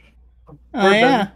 Oh Birdman. yeah,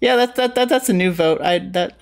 yeah. That, that that that's a new vote. I that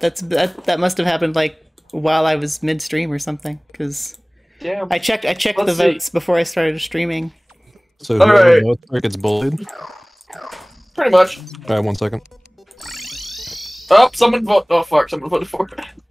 that's that that must have happened like while I was midstream or something because Damn. I checked I checked Let's the see. votes before I started streaming. So All whoever right. votes for it gets bullied. Pretty much. All right, one second. Oh, someone voted. Oh fuck! Someone voted for it. Who-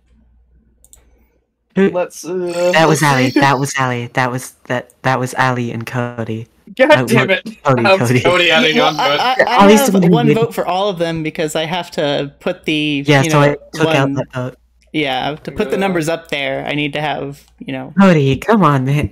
Let's. Uh, That was Allie. That was Allie. That was that. That was Allie and Cody. God Uh, damn it! Cody, How's Cody. Cody adding Well, on? I, I, I have one vote for all of them because I have to put the Yeah, you so I took out one- that vote. yeah to put the numbers up there. I need to have you know Cody, come on, man.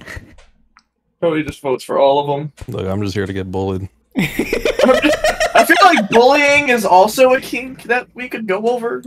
Cody just votes for all of them. Look, I'm just here to get bullied. I feel like bullying is also a kink that we could go over.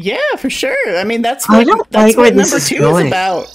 Yeah for sure. I mean that's I what don't that's like what number is two is about.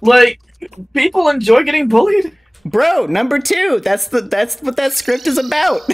Like, people enjoy getting bullied. Bro, number two. That's the that's what that script is about.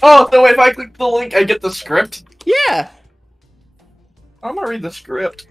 Oh, so if I click the link, I get the script. yeah. I'm gonna read the script.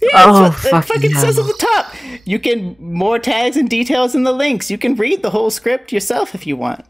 Yeah, Oh, that's what it fucking fucking says at the top. You can more tags and details in the links. You can read the whole script yourself if you want.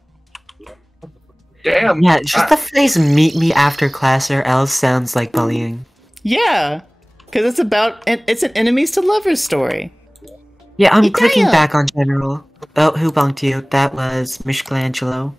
Damn. Yeah, just the phrase "meet me after class" or else sounds like bullying. Yeah, because it's about it's an enemies to lovers story. Yeah, I'm Italian. clicking back on general. Oh, who bunked you? That was Michelangelo.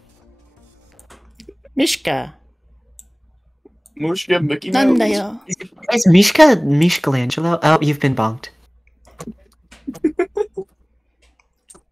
Mishka, Mushka Mickey Mouse. nandayo. Is Mishka Michelangelo? Oh, you've been bunked.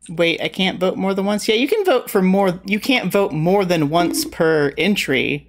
Wait, I can't vote more than once. Yeah, you can vote for more. You can't vote more than once per entry.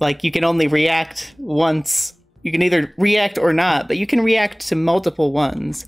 Like you can only react once. You can either react or not, but you can react to multiple ones.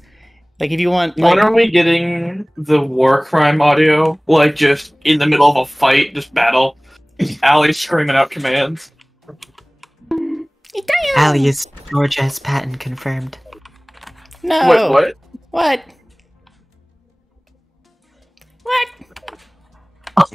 Like if you want. When are we getting the war crime audio? Like just in the middle of a fight, just battle. Allie screaming out commands. Allie is Georgia's patent confirmed. no. Wait, what? What? What?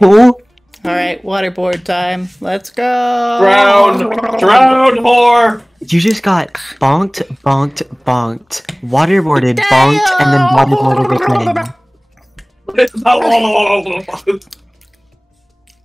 Oh, All right, waterboard time. Let's go. Drown! Drown, whore! you just got bonked, bonked, bonked, waterboarded, bonked, and then waterboarded again.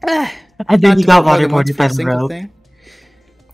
Ah, And then not you got vote more than waterboarded by the rope. thing.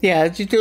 Yeah, you do.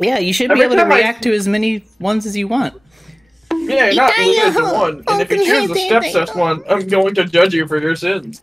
Yeah, you should be able to time I- react to as many ones as you want. Yeah, you're not Italian! limited one. And if you choose the stepsis one, I'm going to judge you for your sins.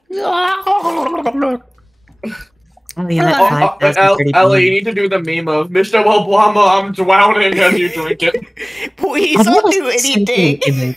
Oh, yeah, that uh, five uh, Al- thousand Allie, you need to do the meme of Mr. Obama, I'm drowning as you drink it. Please don't do anything.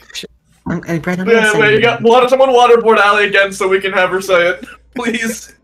I'm, I'm, Brett, I'm yeah, wait, you you got water, someone waterboard Allie again so we can have her say it. Please.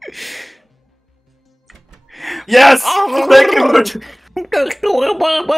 Yes! Oh, Thank you!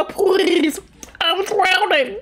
Please, I'm drowning.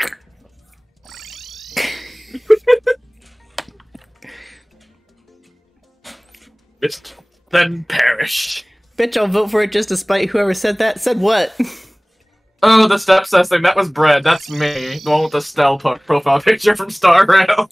It's then perish. Bitch, I'll vote for it just despite whoever said that. Said what? Oh, the stepsis thing, that was Bread, that's me. The one with the Stelle profile picture from Star Rail.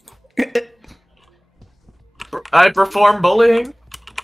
I perform bullying.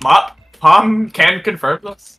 Mop, Pom can confirm this.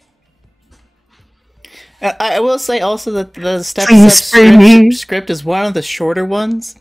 Uh, I, I will say also that the step Please step free me. script, script is one of the shorter ones.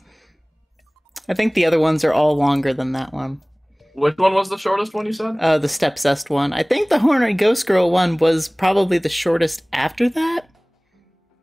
I think the other ones are all longer than that one. Which one was the shortest one you said? Uh, the stepcest one. I think the Horny Ghost Girl one was probably the shortest after that.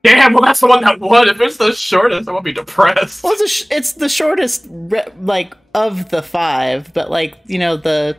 Damn, well that's the one that won. If it's the shortest, I won't be depressed. Well, it's, the sh- it's the shortest, re- like of the five, but like you know the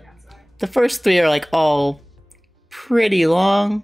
the first three are like all pretty long.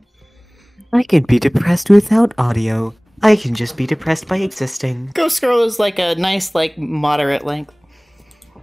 I could be depressed without audio. I can just be depressed by existing. Ghost Girl is like a nice, like moderate length.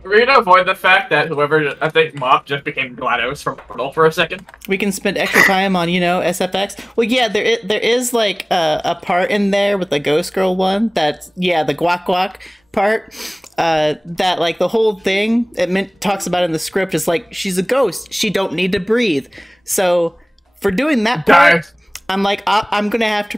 We're gonna avoid the fact that whoever I think Mop just became GLaDOS from Portal for a second. We can spend extra time on you know SFX. Well, yeah, there is, there is like a, a part in there with the Ghost Girl one that's yeah the guac guac part. Uh, that like the whole thing it meant talks about in the script is like she's a ghost. She don't need to breathe. So for doing that part, Guys, I'm like I- I'm gonna have to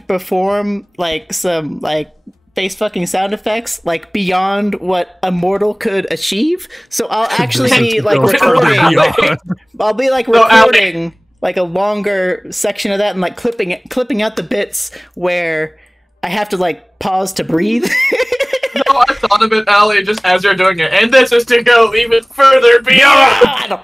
perform like some like face fucking sound effects like beyond what a mortal could achieve. So I'll actually be like recording. I'll be like recording like a longer section of that and like clipping it, clipping out the bits where I have to like pause to breathe. no, I thought of it, Allie, just as you're doing it, and this is to go even further beyond.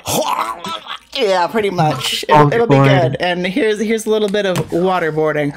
Yeah, pretty much. It'll, it'll be good. And here's here's a little bit of waterboarding.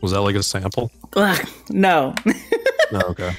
Was that like a sample? Ugh, no. No, okay.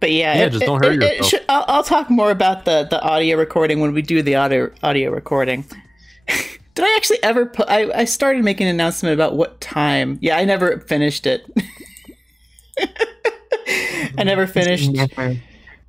But yeah, Yeah, just don't hurt yourself. should- I'll, I'll talk more about the, the audio recording when we do the audio audio recording. Did I actually ever put? I, I started making an announcement about what time. Yeah, I never finished it. I never finished. Never.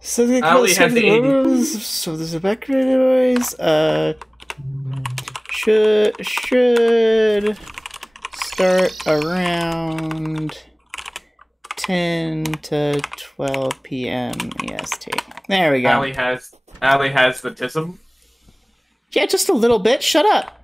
So they Allie has the so there's a background noise. Uh, should should start around ten to twelve p.m. EST. There we go. Allie has Allie has the tism. Yeah, just a little bit. Shut up.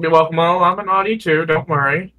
You're welcome. Well, I'm an Audi too. Don't worry.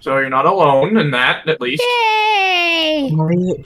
So you're not alone in that, at least. Yay! Why-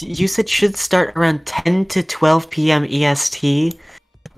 You said should start around 10 to 12 p.m. EST.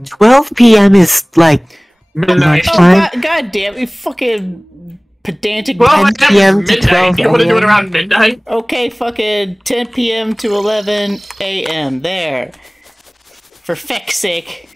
12 p.m. is like Midnight. Oh god, god damn! You fucking pedantic. Well, I 10 am PM to midnight. 12 You want to do it around midnight? Okay, fucking 10 p.m. to 11 a.m. There. For feck's sake.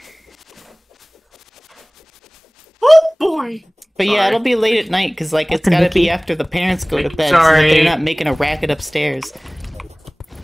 Oh boy. But yeah, it'll be late at night because like it's gotta be after the parents go to Mickey, bed, so that they're not making a racket upstairs.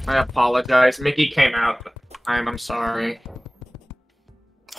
I apologize. Mickey came out. I'm I'm sorry.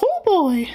Oh boy.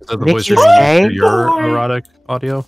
Is that the Mickey voice you're J? using for your oh, Boy. erotic audio?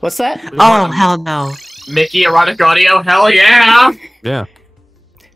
What's that? Oh hell no. Mickey erotic audio. Hell yeah. Yeah.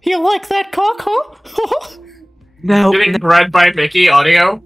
You like that cock, huh? No. Getting no. bred by Mickey audio.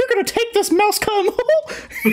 You're gonna take this mouse cum.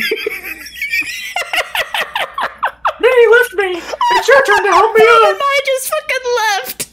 Minnie, lift me. It's your turn to help me and up. I just fucking left.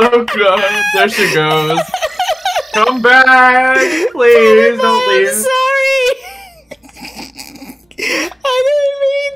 Oh god, there she goes. Come back, please. Don't leave. I'm sorry. I didn't mean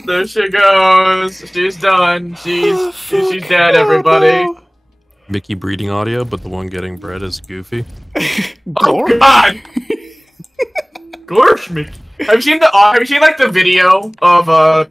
to. There she goes. She's done. She's Oh, she's, dead. Oh, Everybody. no. Mickey breeding audio, but the one getting bred is Goofy. Oh Gore. God. Gorsh me. Have you seen the? Uh, have you seen like the video of uh?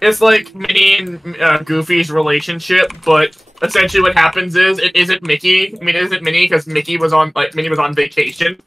It's like Minnie and uh, Goofy's relationship, but essentially what happens is it isn't Mickey. I mean, it isn't Minnie because Mickey was on like Minnie was on vacation.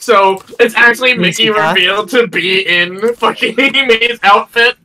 So it's actually Mickey Yeah. revealed to be in fucking Minnie's outfit.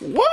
What?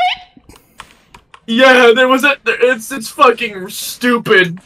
Yeah, there was a. It's it's fucking stupid.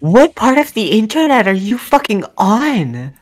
What part of the internet are you fucking on?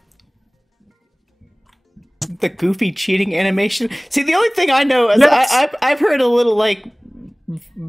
The goofy cheating animation. See, the only thing I know is Yes. I, I've I've heard a little like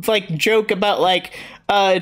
like joke about like uh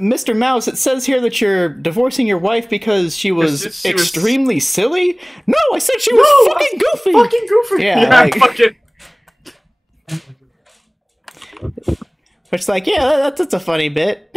Mr. Mouse. It says here that you're divorcing your wife because she was It's- she was- extremely silly. No, I said she was No, fucking goofy. Fucking Goofy. Yeah, yeah like- fucking. Which like yeah, that, that's a funny bit.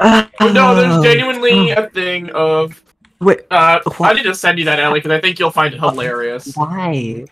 No, Oh. there's genuinely a thing of. Wait, Uh, What? I need to send you that, Ellie, because I think you'll find it hilarious. why?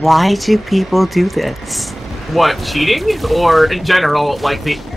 Why do people do this? What cheating or in general, like the?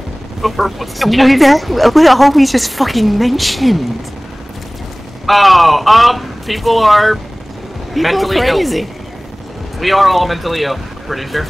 Or what's Wait, that we always just fucking mentioned. Oh, um, people are. People Mentally are ill. crazy. We are all mentally ill. Pretty sure.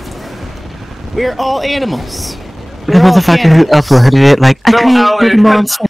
We're all animals. The We're all motherfucker who cannibals. uploaded it, like, I No, Allie. created a monster.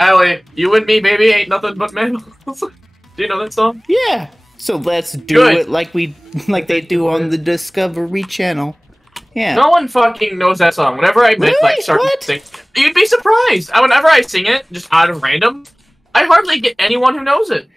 Allie, you and me, baby, ain't nothing but men. do you know that song? Yeah. So let's do Good. it like we like they do on the Discovery Channel. Yeah. No one fucking knows that song. Whenever I make, Really? like start What? sing, you'd be surprised. Whenever I sing it, just out of random, I hardly get anyone who knows it.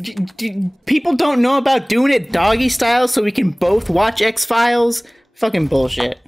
D- d- people don't know about doing it doggy style so we can both watch X Files. Fucking bullshit.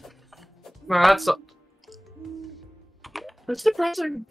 No, that's that's depressing.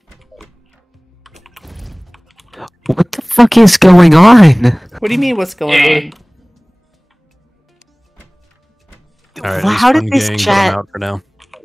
What the fuck is going on? What do you mean? What's going Eh. on? All right, Well, how did this gang, chat- for now.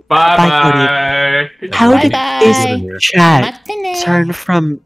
Bye Bye, bye. How did Bye-bye. this chat turn from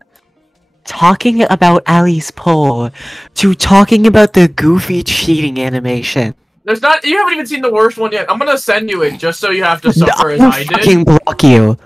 talking about Allie's poll to talking about the goofy cheating animation? There's not. You haven't even seen the worst one yet. I'm gonna send you it just so you have to No, suffer as I'll I did. fucking block you.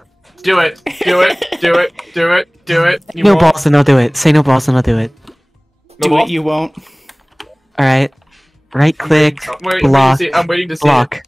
Do it. Do it. Do it. Do it. Do it. You no won't. balls and I'll do it. Say no balls and I'll do it. No Do balls? it, you won't. Alright. Right click, I'm waiting, block, waiting to see, I'm waiting to see. block. It.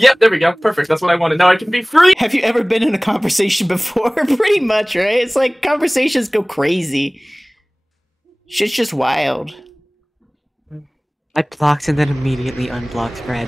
Yep, there we go. Perfect. That's what I wanted. Now I can be free. Have you ever been in a conversation before? Pretty much, right? It's like conversations go crazy. Shit's just wild. I blocked and then immediately unblocked Fred.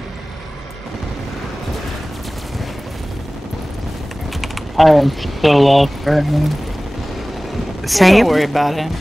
I am so lost right now. Same. Don't worry about him.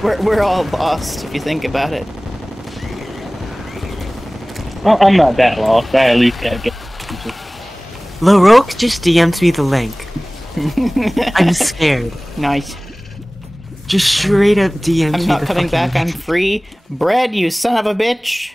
we're, we're all lost if you think about it. I- I'm not that lost. I at least gotta get. Laroque just DM'd me the link. I'm scared. Nice. Just straight up DM'd me I'm not coming fucking back. I'm free. Bread, you son of a bitch.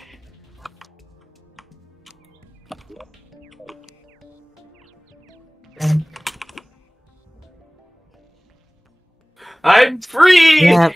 I'm free. Yeah,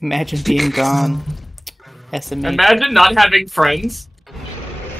Imagine being gone. SMH. Imagine not having friends.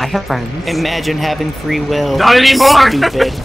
I have friends. Imagine having free will. Not anymore. Stupid.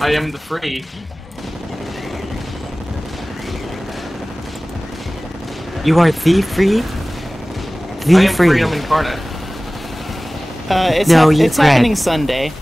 I am the free. You are the free? I The am free. freedom incarnate. Uh, it's No, hap- it's Brad. happening Sunday.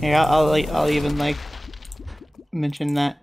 Here, I'll, I'll, I'll even like mention that.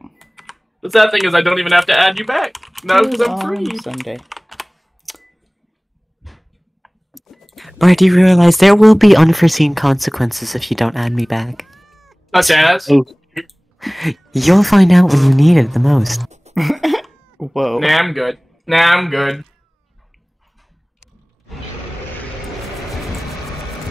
The sad thing is I don't even have to add you back. No, because I'm On free. Sunday. But do you realize there will be unforeseen consequences if you don't add me back? Such as. Oh. You'll find out when you need it the most. Whoa. Nah, I'm good. Nah, I'm good.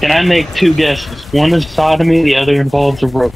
Can I make two guesses? One is sodomy, the other involves a rope.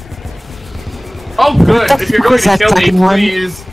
Oh, good. What If you're going to kill me, second one? please,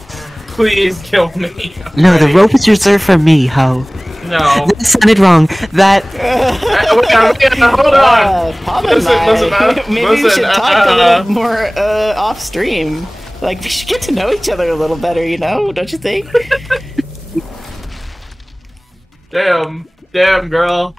please kill me. No, the rope is reserved for me, ho. No. That sounded wrong. That Uh, wait, uh, wait, uh, hold on. Uh, Listen, listen, uh, maybe we listen, should talk uh, a little more uh, off stream. Like we should get to know each other a little better, you know? Don't you think? Damn. Damn, girl.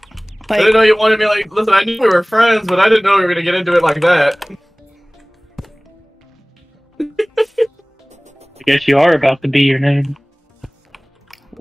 I didn't know you wanted me like. Listen, I knew we were friends, but I didn't know we were gonna get into it like that. I guess you are about to be your name.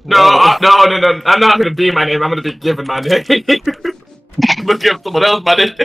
No, I, no, no, no. I'm not gonna be my name. I'm gonna be given my name. Look up someone else my name.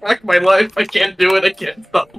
Fuck my life. I can't do it. I can't stop.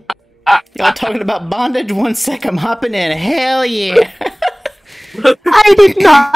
y'all talking about bondage? One sec, I'm hopping in. Hell yeah! I did not.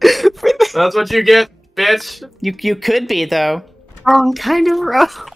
That's what you get, bitch. you you could be though. wrong kind of rough.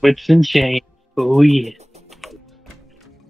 Whips and chains. Oh yeah.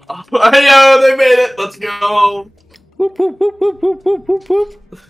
Oh, yo, they made it. Let's go. Whoop, whoop, whoop, whoop, whoop, whoop, whoop, whoop.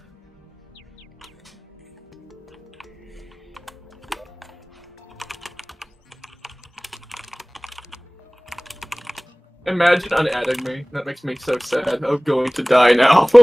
Imagine unadding me. That makes me so sad. I'm going to die now.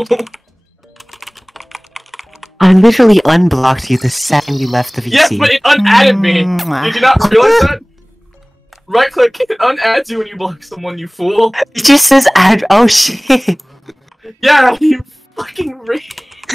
I literally unblocked you the second you left the VC. yes, but it unadded me. Did you not realize that? Right click, it unadds you when you block someone, you fool. It just says add. Oh shit. Yeah, you fucking re-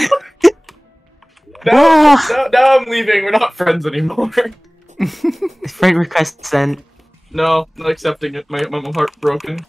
now, Ah. now, now I'm leaving. We're not friends anymore. Friend request sent. No, not accepting it. My, my heart broken.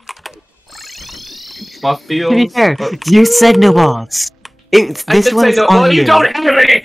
My To be fair, but- you said no balls. It's I this say one's no. on Well, you. you don't have any.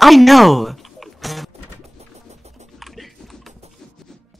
I know.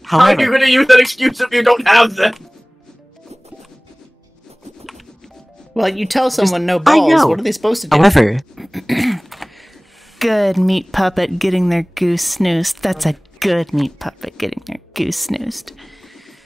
How are you gonna use that excuse if you don't have them? Well, you tell someone no I balls. know. What are they supposed to do? however, good meat puppet getting their goose snoozed. That's a good meat puppet getting their goose snoozed.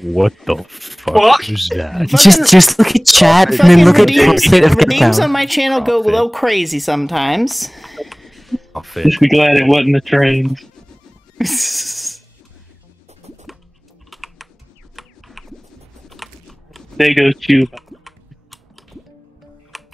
What the fuck What? is that? just just look at chat and Fucking then look at redeems, state of redeems Gecko. on my channel go a little crazy sometimes. Profit. Just be glad it wasn't the train. They go chew.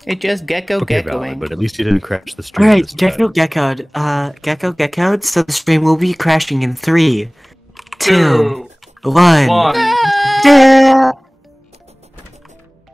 it just gecko Okay, geckoing. Valid, but at least you didn't crash the stream. Alright, this Gecko time. Geckoed. Uh, Gecko Geckoed, so the stream will be crashing in three, two, Two, one. one. Yeah.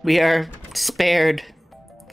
we are spared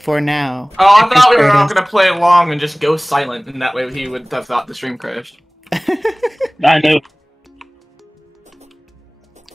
for now. Oh, I thought we were all gonna play along and just go silent, and that way he would have thought the stream crashed. I know.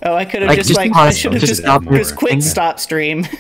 Oh, I could have Like, just, just like pause I should have just just, stop just it. quick stop stream.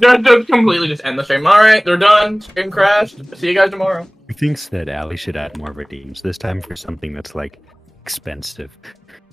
Just, just completely just end the stream. All right, they're done. Stream crashed. See you guys tomorrow. He thinks that Allie should add more redeems this time for something that's like expensive.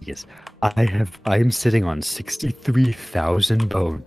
Yes, I have. I am sitting on sixty-three thousand bones.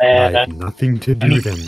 I have nothing to do them.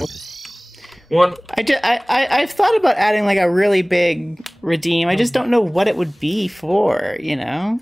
One. I, ju- I, I I've thought about adding like a really big redeem. I just mm. don't know what it would be for. You know.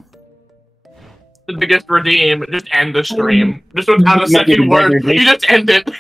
The biggest redeem, just end the stream. Mm. Just without a Make it second word. You just end it.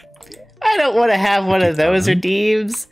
I don't want to have one of those redeems.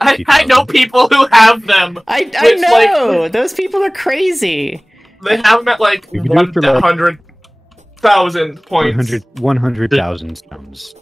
I, I know people who have them. I, I Which, like- know those people are crazy. They have them at like You can do it for, like- 100,000 points. 100 100,000 sounds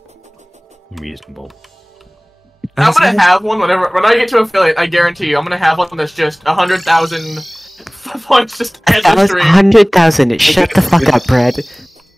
reasonable. I'm gonna have one whenever when I get to affiliate. I guarantee you, I'm gonna have one that's just a 100,000 points. Just end That was hundred thousand. Shut the fuck up, Brad.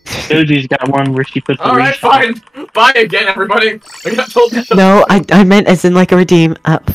Sozie's got one where she puts the All right, reshot. fine. Bye again, everybody. I got told to. No, I I meant as in like a redeem. Up.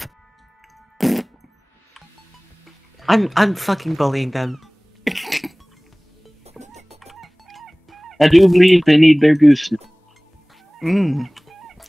I'm I'm fucking bullying them. I do believe they need their goose. Mm.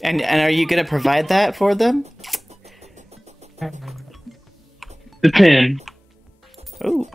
And and are you gonna provide that for them? The pin. Oh,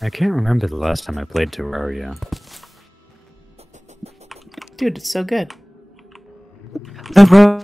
I can't remember the last time I played Terraria. dude, it's so good. The ro-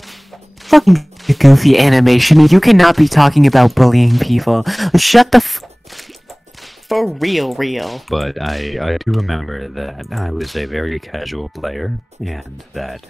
fucking goofy animation. You cannot be talking about bullying people. Shut the. F- For real, real. But I, I do remember that I was a very casual player, and that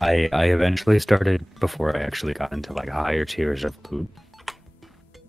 I I eventually started before I actually got into like higher tiers of loot.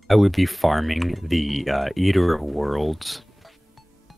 I would be farming the uh, Eater of Worlds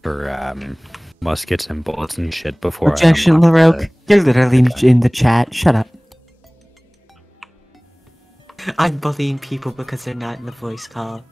for um, muskets and bullets and shit before I Objection, LaRoque. You're literally in the chat. Shut up. I'm bullying people because they're not in the voice call.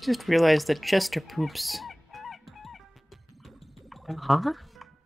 Just realized that Chester poops. Uh huh?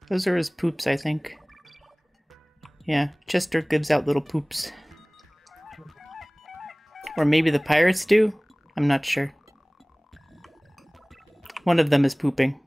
Those are his poops, I think. Yeah, Chester gives out little poops. Or maybe the pirates do? I'm not sure. One of them is pooping.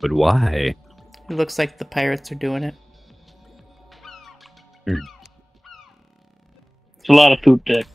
But why? It looks like the pirates are doing it. Hmm. It's a lot of poop deck.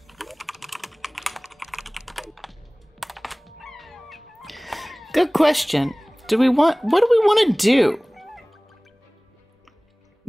Good question. Do we want what do we want to do?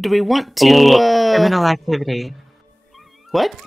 Do we want to uh Criminal activity. what?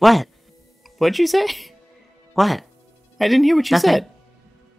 What? What'd you say? What? I didn't hear what you Nothing. said.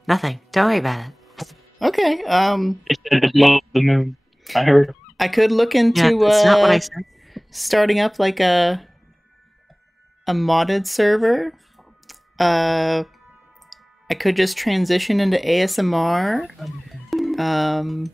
Nothing. Don't worry about it. Okay, um They said to blow up the moon. I heard. I could look into Yeah, it's not what I uh said. starting up like a a modded server. Uh I could just transition into ASMR. Um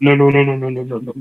No, no, no, no, no, no, no, no.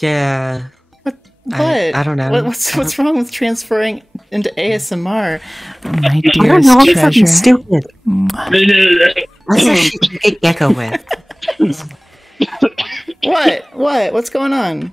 Yeah. what What? I, I don't know. What, what's what's wrong with transferring into ASMR? My I don't know. I'm treasure. fucking stupid. What's that shit you get gecko with? What? What? What's going on?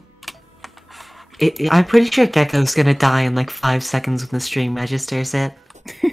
It, it- I'm pretty sure Gecko's gonna die in like five seconds when the stream registers it.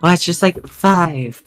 well, it's just like five,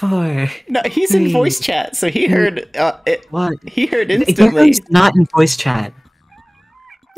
four. No, he's in voice chat, so he heard uh, it. What? He heard instantly. Gecko's not in voice chat.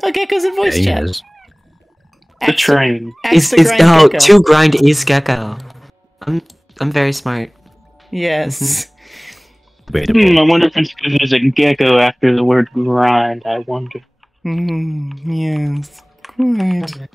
Okay, goes in voice Yeah, he chat. is. The train. axe Is to is grind no Gecko. to grind is Gecko. I'm I'm very smart. Yes. Debatable. Hmm, I wonder if it's because there's a gecko after the word grind. I wonder. Mm, yes. Good.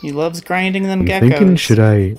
He loves grinding them I'm geckos. thinking, should I?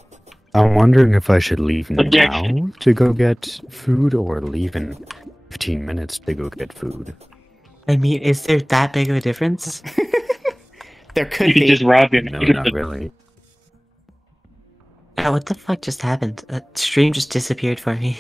I'm wondering if I should leave now Objection. to go get food, or leave in 15 minutes to go get food. I mean, is there that big of a difference? There You could could be. just rob your No, not really. Oh, what the fuck just happened? That stream just disappeared for me.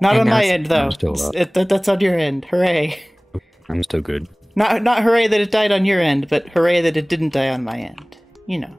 Not I on my end, though. I'm still up. It, that, that's on your end. Hooray. I'm still good. Not not hooray that it died on your end, but hooray that it didn't die on my end. You know.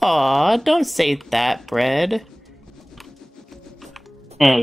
Aw, don't say that, bread.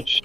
Sh-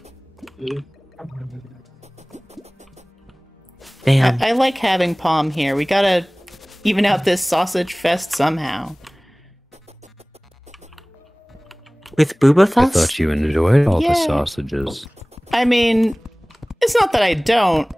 Damn. I, I like having Palm here. We gotta even out this sausage fest somehow. With Booba I thought you enjoyed all Yeah. the sausages. I mean, it's not that I don't.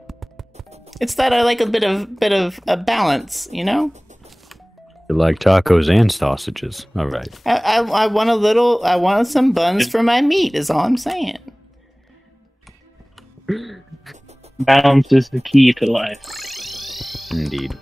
It's that I like a bit of bit of a balance, you know. You like tacos and sausages. All right. I, I, I want a little. I want some buns for my meat. Is all I'm saying. balance is the key to life. Indeed.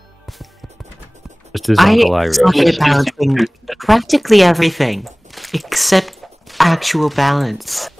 Just as I Uncle Ira. suck at balancing practically everything except actual balance.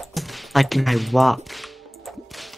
Like when I walk.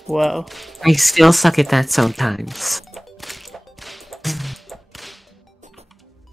Whoa. I still suck at that sometimes.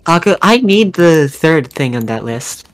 I'll go. I need the third thing on that list.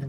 I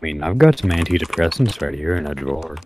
mean, I've got some antidepressants right here in a drawer.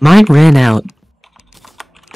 Mine ran out.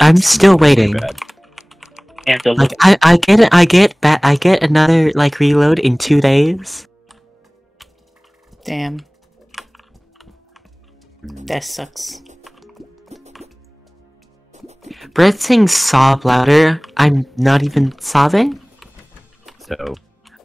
I'm still waiting. Like I, I get it. I get ba- I get another like reload in two days. Damn. That sucks. Brett saying sob louder. I'm not even sobbing. So,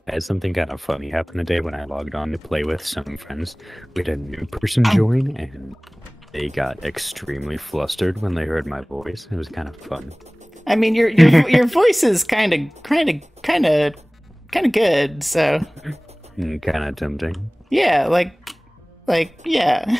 I had something kind of funny happen today when I logged on to play with some friends. We had a new person join, and they got extremely flustered when they heard my voice. It was kind of fun. I mean, your your your voice is kind of kind of kind of kind of good. So mm, And kind of tempting. yeah, like like yeah.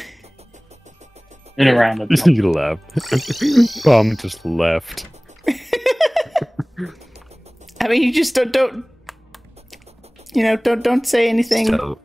In a round of he left. Palm just left. I mean, you just don't don't. You know, don't don't say anything. So,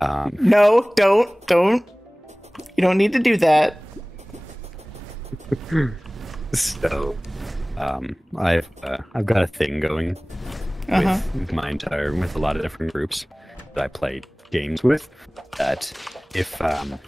um, No, don't don't. You don't need to do that. so, um, I've uh, I've got a thing going Uh huh. with my entire with a lot of different groups that I play games with. That if um,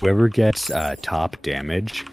whoever gets uh, top damage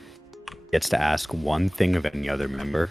gets to ask one thing of any other member,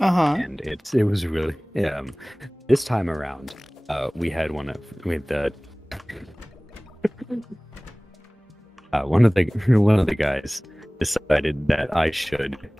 Uh huh. and it's it was really um this time around uh we had one of with the uh one of the one of the guys decided that I should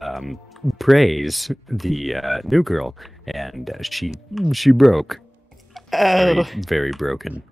um praise the uh, new girl. And uh, she she broke Oh, very broken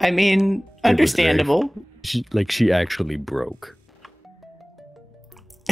I mean, was very- understandable. she like she actually broke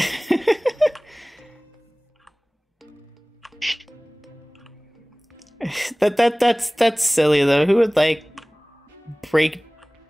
that that that's that's silly though. Who would like break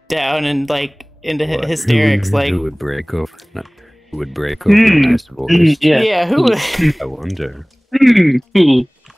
down and like into What? Hysterics? would- Like, who would break over no, who would break over Hmm. a nice voice Mm, yeah. yeah, who would? I wonder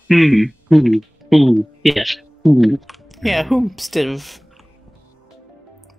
Hmm, hmm, hmm, yes. Hmm. Yeah, who still?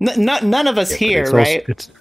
N- n- none of us Yeah, here, it's also- right? it's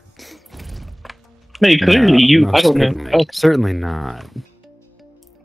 Wait, clearly No, you. no, I don't know. certainly, Oh, certainly not.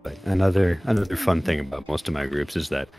But another another fun thing about most of my groups is that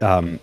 um,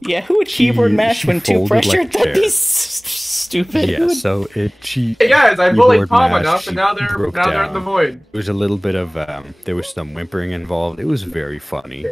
Yeah, who would keyboard She- mash when too folded like pressured? That'd be chair. s- stupid. Who yeah, so it she Hey guys, I bullied Keyboard Palm enough, and now they're broke now they're in the void. there was a little bit of um, there was some whimpering involved. It was very funny.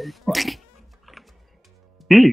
hmm.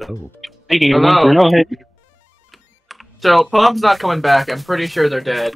Oh, Speaking of Hello. Whimper, oh, hey. So Palm's not coming back. I'm pretty sure they're dead.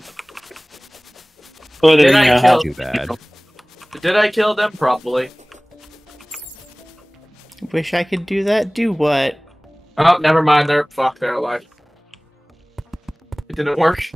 Oh, Did I kill- too bad. Did I kill them? Probably. Wish I could do that. Do what? Oh, never mind. They're fuck. They're alive. It didn't work.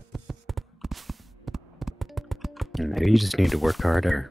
Maybe you just need to work harder.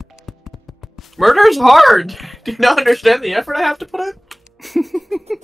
Murder's hard. Do you not understand the effort I have to put in?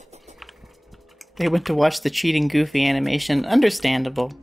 They went to watch the cheating Goofy animation. Understandable.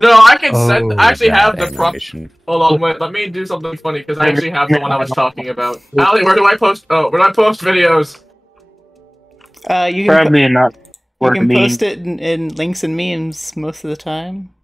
No, I can send. I actually Oh, have the prop. animation. Hold on, wait. Let me do something funny because I actually have the one I was talking about. Allie, where do I post? Oh, where do I post videos? Uh, you can, po- Probably not you can me. post it in, in links and memes most of the time.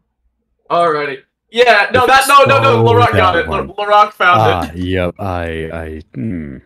Alrighty. Yeah. No, that. No, no, no. Larock got it. Larock found Ah, it. yep. I, I, hmm,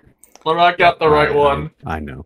Larock got the right I- one. I know.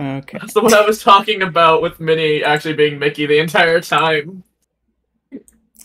Okay. That's the one I was talking about with Minnie actually being Mickey the entire time.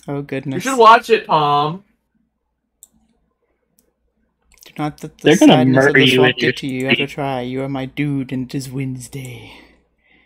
Oh goodness! You should watch it, Palm. Do not let the They're gonna sadness of murder this you walk in your get to you. You have to try. You are my dude, and it is Wednesday.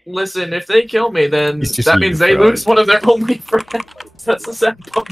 Listen, if they kill me, then that you, means they Fred. lose one of their only friends. That's the sad part.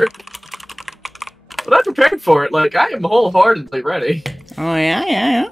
But I'm prepared for it. Like I am wholeheartedly ready. Oh yeah, yeah, yeah.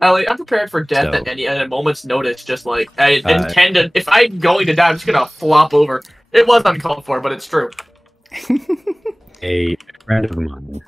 Ellie, I'm prepared for death So- at any at a moment's notice. Just like I Uh, intend to. If I'm going to die, I'm just gonna flop over. It was uncalled for, but it's true. A friend of mine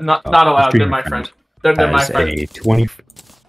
Not Oh, not allowed. stream They're my friend. friend. They're, they're my has friend. a twenty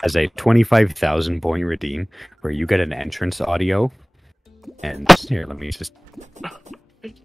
as a twenty five thousand point redeem where you get an entrance audio. And here, let me just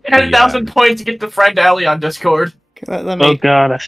Ten thousand Yeah. points to get the friend Ellie on Discord. Okay, let, let Oh god.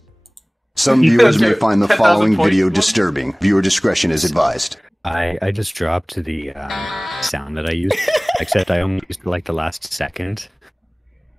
Some viewers may find the 10,000 following points. video disturbing. Viewer discretion is advised. I I just dropped the um, sound that I used, except I only used like the last second.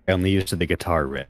I only used the guitar riff.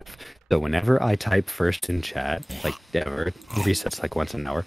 So whenever I type first in chat, like ever, resets like once an hour,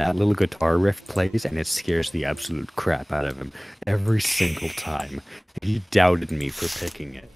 that little guitar riff plays and it scares the absolute crap out of him every single time. He doubted me for picking it.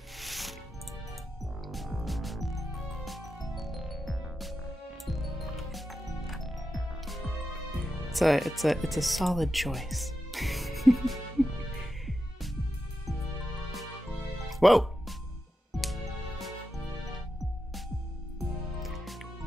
It's a, it's a, it's a solid choice. Whoa.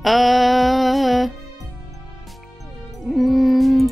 Uh. Mm,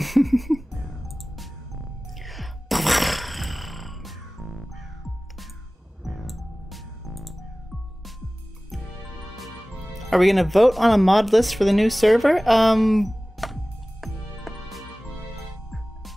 Are we gonna vote on a mod list for the new server? Um.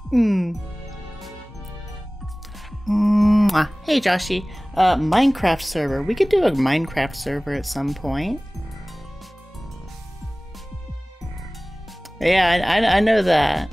Hmm. Hey Joshy. Uh, Minecraft server. We could do a Minecraft server at some point. Yeah, I, I, know that.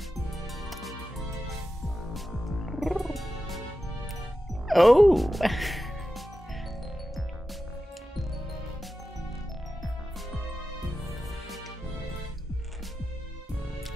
Oh.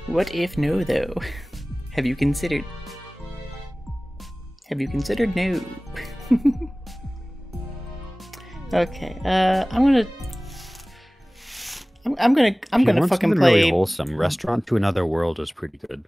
What if no, though? Have you considered? Have you considered no? okay, uh, I'm gonna. I'm, I'm gonna. I'm If you gonna want fucking something play. Really wholesome. Restaurant to Another World is pretty good.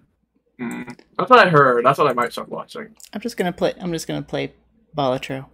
Mm, That's what I heard. That's what I might start watching. I'm just gonna play. I'm just gonna play Balatro.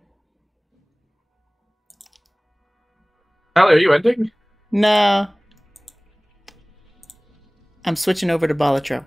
Ellie, are you ending? no. I'm switching over to Balatro.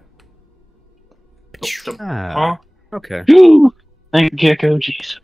Oh, Ah, okay. Thank you, Gecko Jesus.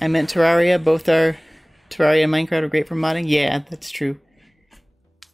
I meant Terraria. Both are Terraria and Minecraft are great for modding. Yeah, that's true.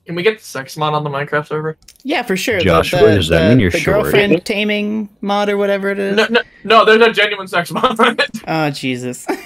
Can we get the sex mod on the Minecraft server? Yeah, for sure. The- Joshua, the, does that the- mean you're the short? girlfriend taming mod or whatever it is? No, no, no. There's a genuine sex mod on it. Oh Jesus.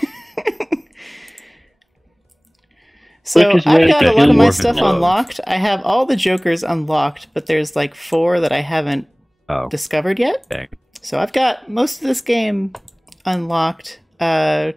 so I've got a lot of my stuff love. unlocked. I have all the jokers unlocked, but there's like four that I haven't Oh, discovered yet. dang. So I've got most of this game unlocked. Uh,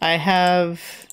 I have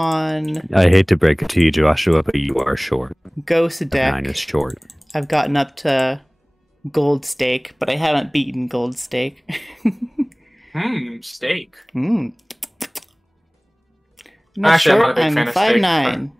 on I hate to break it to you, Joshua, but you are short. Ghost Nine Deck. is short. I've gotten up to Gold Stake, but I haven't beaten Gold Stake. Hmm, steak. Hmm. I'm not Actually, I'm sure. not a big I'm fan of five steak, nine.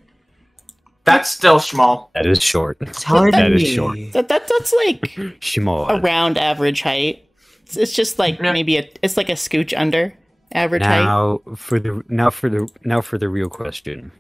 That's still small. That is short. It's hard That to is me. short. That, that that's like Small. around average height. It's, it's just like Yeah. maybe a it's like a scooch under average height. Now for the now for the now for the real question.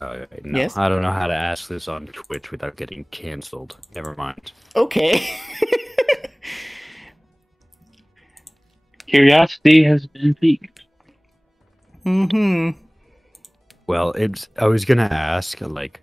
Uh, no, Yes? I don't know how to ask this on Twitch without getting canceled. Never mind. Okay. Curiosity has been piqued. hmm Well, it's. I was gonna ask, like,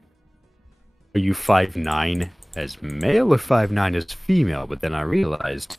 are you five nine as male or five nine as female? But then I realized,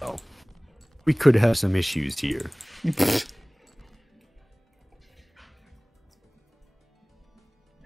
oh, we could have some issues here.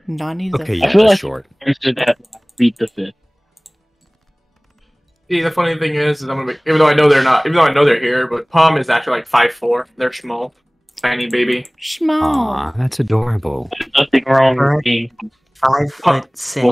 Nani's Okay, a yeah, I feel that's like- short. Answer that beat the fifth. See, the funny thing is, is I'm gonna be, even though I know they're not, even though I know they're here, but Palm is actually like five four. They're small, tiny baby. small. Aw, that's adorable. There's nothing wrong with being Five foot six.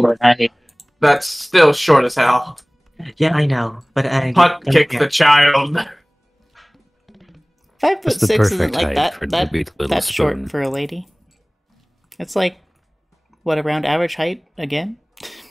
That's still short as hell. Yeah, I know, but I Punt kick the child. Five foot That's six isn't like height that. for that the big that's short for a lady. It's like what around average height again?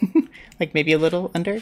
like maybe a little under.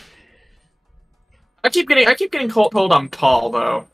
I keep getting, I keep getting told, told I'm tall though.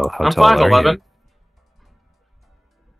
Oh, how I'm tall five are eleven.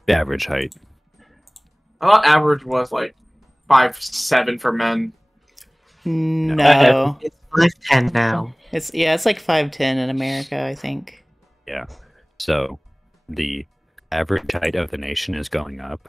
you? Average height. I thought average was like five seven for men. No, uh, It's five ten now. it's yeah, it's like five ten in America, I think. Yeah. So, the average height of the nation is going up.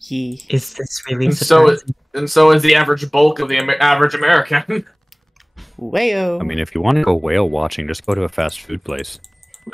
Yee. Is this really And so it- And so is the average bulk of the Amer- average American. Whale. I mean, if you want to go whale watching, just go to a fast food place.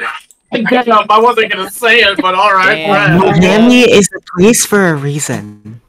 Damn, I wasn't gonna say it, but all right. Damn. Brad. Miami is a place for a reason.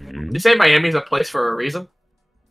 Mm, You say Miami's a place for a reason?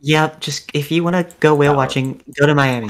Yep, just if you want to go whale watching, go to Miami.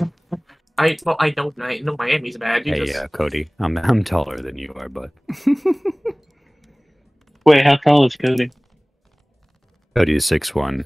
I well, I don't I know Miami's bad. You Hey, just uh, Cody, I'm I'm taller than you are, but Wait, how tall is Cody? Cody is six one.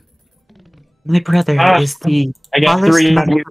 My brother Ah. is the I got Tallest three man-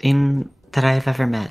in that I've ever met,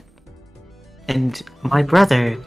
and my brother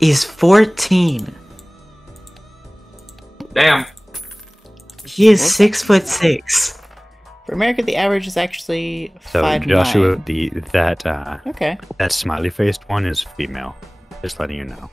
is fourteen. damn. He is six foot six. For America, the average is actually So five Joshua, nine. the that uh Okay. that smiley faced one is female. Just letting you know.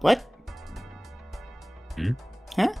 What? Hmm? Huh?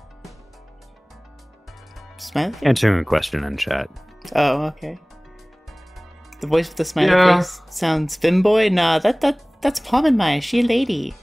Smiley face? Answering a question in chat. Oh, okay. The voice with the smiley Yeah. face sounds femboy. Nah, that that that's Pomenmai. She a lady.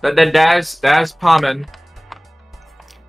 That that Daz Daz Palmen.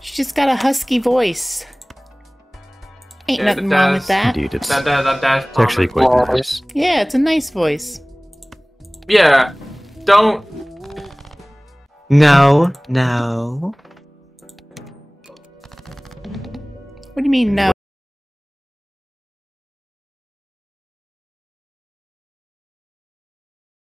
She just got a husky voice. Ain't Yeah, nothing wrong with that. Indeed, it's, That that that Daz it's actually Palmen. quite nice. Yeah, it's a nice voice. Yeah. Don't No, no. What do you mean no?